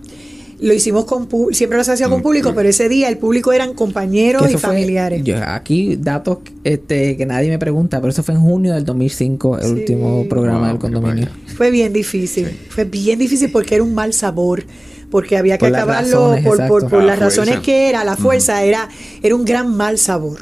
Lo hicimos con pu- siempre lo hacía con público, pero ese día el público eran compañeros y fue- familiares. yo- aquí datos este, que nadie me pregunta, pero eso fue en junio del 2005, el Sí. último programa Wow, del condominio. Fue bien difícil, fue bien difícil porque era un mal sabor, porque había que Por acabarlo razones, por, por, las razones que era, la fuerza era, era un gran mal sabor.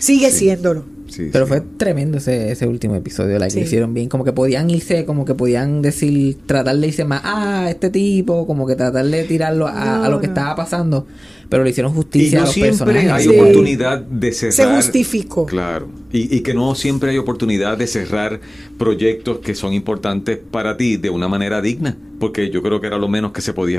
Sigue Sí. siéndolo. Sí, Pero sí. fue tremendo ese, ese último episodio, la que Sí. hicieron bien, como que podían irse, como que podían decir, tratar de irse más, ah, este tipo, como que tratar de tirarlo a, No, a lo que no. estaba pasando, pero le hicieron Y justicia a los siempre personajes. hay Sí. oportunidad de cerrar. Se justificó. Claro. Y, y que no siempre hay oportunidad de cerrar proyectos que son importantes para ti de una manera digna. Porque yo creo que era lo menos que se podía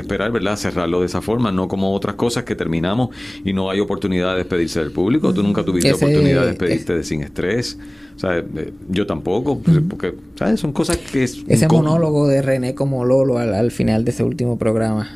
esperar, ¿verdad? Cerrarlo de esa forma, no como otras cosas que terminamos y no hay oportunidad de despedirse del público. Tú nunca tuviste Ese- oportunidad de despedirte de sin estrés. O sea, eh, yo tampoco. pues, Porque, ¿sabes? Son cosas que es. Ese monólogo de René como Lolo al, al final de ese último programa.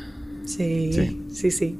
Sí, Sí. sí, sí.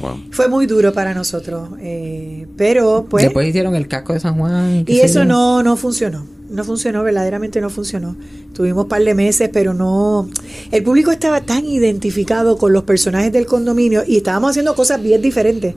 Wow. Fue muy duro para nosotros, eh, pero pues... Después hicieron el casco de San Juan. Y eso no, no funcionó. No funcionó, verdaderamente no funcionó. Tuvimos un par de meses, pero no. El público estaba tan identificado con los personajes del condominio y estábamos haciendo cosas bien diferentes.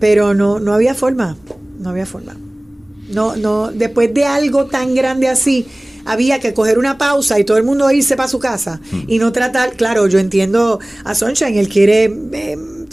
Pero no, no había forma. No había forma. No, no, después de algo tan grande así, había que coger una pausa y todo el mundo irse para su casa y no tratar, claro, yo entiendo a Sunshine, él quiere, eh,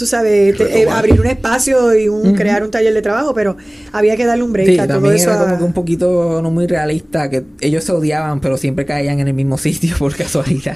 tú sabes, te- eh, abrir un espacio y un, crear un taller de trabajo, pero había que darle un break Sí, a todo también eso. era a- como que un poquito no muy realista, que ellos se odiaban, pero siempre caían en el mismo sitio por casualidad.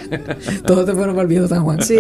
Todos se fueron para el viejo San Juan. Sí.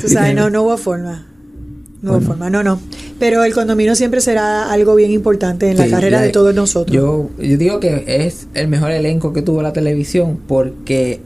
Tú sabes, no, no hubo forma. No hubo forma, no, no. Pero el condominio siempre será algo bien importante en la carrera de todos nosotros. Yo, yo digo que es el mejor elenco que tuvo la televisión porque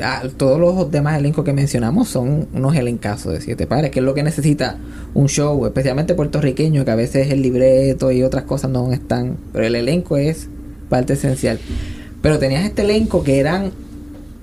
ah, todos los demás elencos que mencionamos son unos elencazos de siete pares, que es lo que necesita un show, especialmente puertorriqueño, que a veces el libreto y otras cosas no están, pero el elenco es parte esencial. Pero tenías este elenco que eran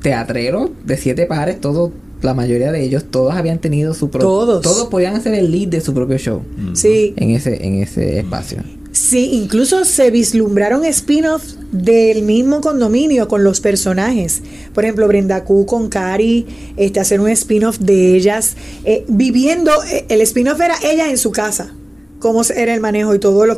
teatreros de siete pares, todos, la mayoría de ellos, todos habían tenido su propio... Todos. Todos podían hacer el lead de su propio show Sí, en ese, en ese espacio. Sí, incluso se vislumbraron spin-offs del mismo condominio con los personajes. Por ejemplo, Brenda Q con Cari, este, hacer un spin-off de ellas, eh, viviendo, eh, el spin-off era ella en su casa cómo era el manejo y todos los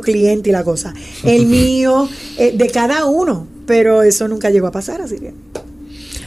clientes y la cosa. El mío, eh, de cada uno, pero eso nunca llegó a pasar, así que... Eso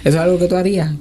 es algo que tú harías.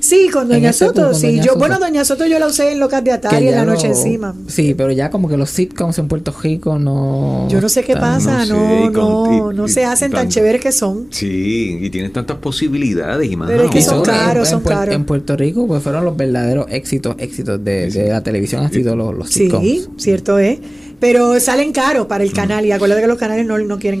Sí, con Doña punto, Soto, sí. Doña yo, Soto. bueno, Doña Soto yo la usé en Locas de Atari en la noche lo- encima. Sí, pero ya como que los sitcoms en Puerto Rico no. Yo no sé qué pasa, no sé, no, y no, y- no se hacen tan chéveres que son. Sí, y tienes tantas posibilidades y más. Pero es que son son- caros, en, son en caros. En Puerto Rico, pues fueron los verdaderos éxitos, éxitos de, de la televisión, han sido los, los sitcoms. Sí, cierto es. Pero salen caros para el canal y acuérdate que los canales no, no quieren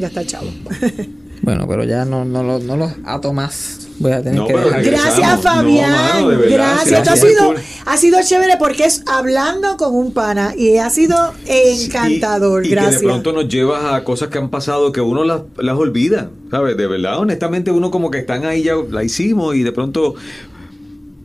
gastar chavo. Bueno, pero ya no, no, los- no los ato más. Voy a tener No, que. Gracias, No, Fabián. mano, de verdad, gracias. Esto ha gracias. sido, Cool. ha sido chévere porque es hablando con un pana y ha sido encantador. Y, y gracias. que de pronto nos llevas a cosas que han pasado que uno las, las olvida, ¿sabes? De verdad, honestamente, uno como que están ahí, ya la hicimos y de pronto,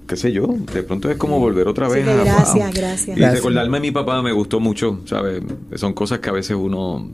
qué sé yo, de pronto es como volver otra vez a. gracias, wow. gracias. Y Gracias. recordarme a mi papá me gustó mucho, ¿sabes? Son cosas que a veces uno.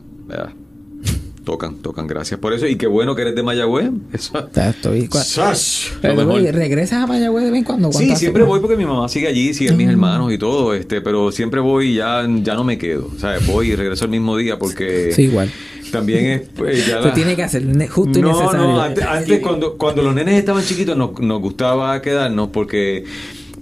Tocan, tocan, gracias por eso. Y qué bueno que eres de Mayagüez. Eso. Ya estoy- ¡Sash! Pero, oye, ¿regresas a Mayagüez de vez en cuando? Sí, ¿Cuántas siempre voy porque mi mamá sigue allí, siguen mis hermanos y todo, este, pero siempre voy y ya, ya no me quedo. O sea, voy y regreso el mismo día porque Sí, igual. también es pues, ya Se la- tiene que hacer justo y no, necesario. no, antes, antes cuando, cuando los nenes estaban chiquitos nos, nos gustaba quedarnos porque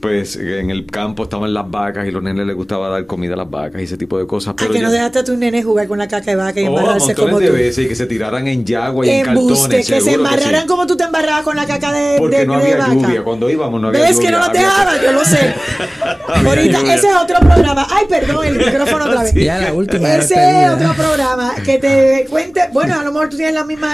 pues en el campo estaban las vacas y los nenes les gustaba dar comida a las vacas y ese tipo de cosas. ¿A Pero que no ya- dejaste a tus nenes jugar con la caca de vaca y Oh, embarrarse como de tú? veces y que se tiraran en yagua y en Embuste, cartones. que se seguro que sí. embarraran como tú te embarrabas con la caca de, Porque de, no de había vaca. lluvia. Cuando íbamos no había ¿Ves lluvia. que no nos había- dejaba? Yo lo sé. Ahorita, lluvia. ese es otro programa. Ay, perdón, el micrófono otra vez. Ya la última. Ese es otro programa que te cuente. Bueno, a lo mejor tú tienes la misma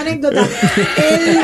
anécdota. Él,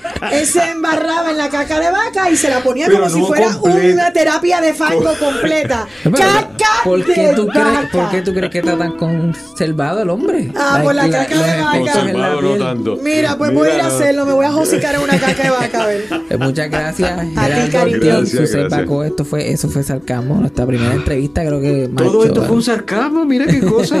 él se embarraba en la caca de vaca y se la ponía Pero como si no fuera comple- una una terapia de fango completa. Pero, ¡Caca ¿por, qué tú crees, vaca! ¿Por qué tú crees que está tan conservado el hombre? Ah, por la caca de vaca. la no tanto. Mira, pues voy a ir a hacerlo. Me voy a josicar en una caca de vaca, a ver. Eh, Muchas gracias. A ti, cariño. Ortiz, Gracias, Susel gracias. Paco. Esto fue, eso fue Sarcasmo. Nuestra primera entrevista, creo que Todo macho, esto fue un sarcasmo, mira qué cosa.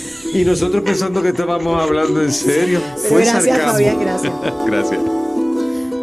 y nosotros pensando que estábamos hablando en serio. Fue gracias, sarcasmo. Fabián, gracias. gracias.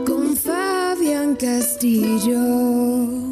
Con Fabián Castillo.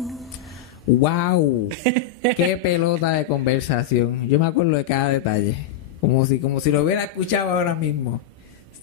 ¡Wow! ¡Qué pelota de conversación! Yo me acuerdo de cada detalle. Como si, como si lo hubiera escuchado ahora mismo.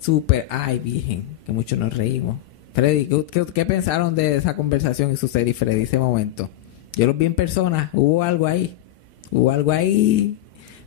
Súper. ¡Ay, virgen! Que mucho nos reímos. Freddy, ¿qué, qué, qué pensaron de esa conversación y su serie, Freddy, ese momento? Yo los vi en persona. ¿Hubo algo ahí? ¿Hubo algo ahí?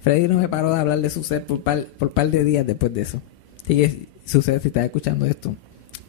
Freddy no me paró de hablar de su set por par, por par de días después de eso. Así que, sucede si estás escuchando esto,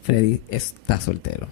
Freddy está soltero.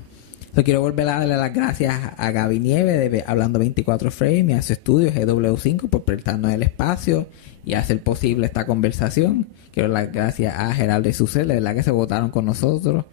Quiero volver a darle las gracias a Gaby Nieve de Hablando 24 Frame y a su estudio GW5 por prestarnos el espacio y hacer posible esta conversación. Quiero dar las gracias a Geraldo y Susel, de verdad que se votaron con nosotros.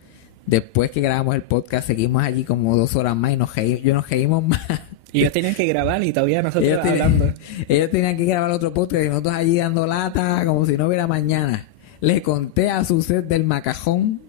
Después que grabamos el podcast, seguimos allí como dos horas más y nos yo nos reímos más. Y ellos tenían que grabar y todavía nosotros Ellos hablando. ellos tenían que grabar otro podcast y nosotros allí dando lata como si no hubiera mañana. Le conté a su set del macajón,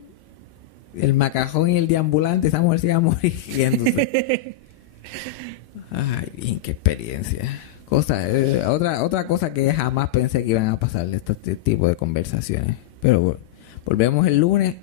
el macajón y el deambulante, esa mujer se iba a morir riéndose. Ay, bien, qué experiencia. Cosa, eh, otra, otra cosa que jamás pensé que iban a pasar de este, este tipo de conversaciones. Pero vol- volvemos el lunes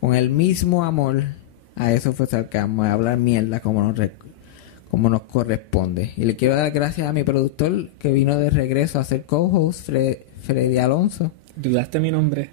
con el mismo amor. A eso fue sarcasmo, a hablar mierda como nos, re- como nos corresponde. Y le quiero dar gracias a mi productor que vino de regreso a ser co-host, Fre- Freddy Alonso. Dudaste mi nombre.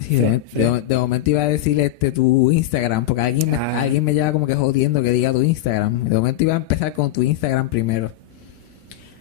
Sí, de, de- de momento iba a decirle este tu Instagram, porque alguien me, Ah. alguien me lleva como que jodiendo que diga tu Instagram. De momento iba a empezar con tu Instagram primero.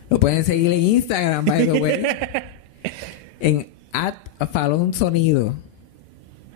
Lo pueden seguir en Instagram, by the way. en at Falón Sonido.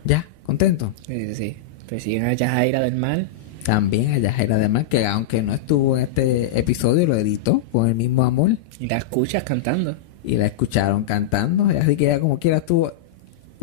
¿Ya? ¿Contento? Sí, sí, sí. Persiguen a Yajaira del Mar. También a Yajaira además que aunque no estuvo en este episodio, lo editó con el mismo amor. Y la escuchas cantando. y la escucharon cantando, así que ella como quiera estuvo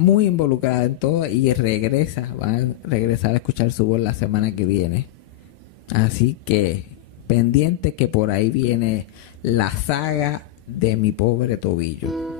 muy involucrada en todo y regresa, van a regresar a escuchar su voz la semana que viene. Así que pendiente que por ahí viene la saga de mi pobre tobillo.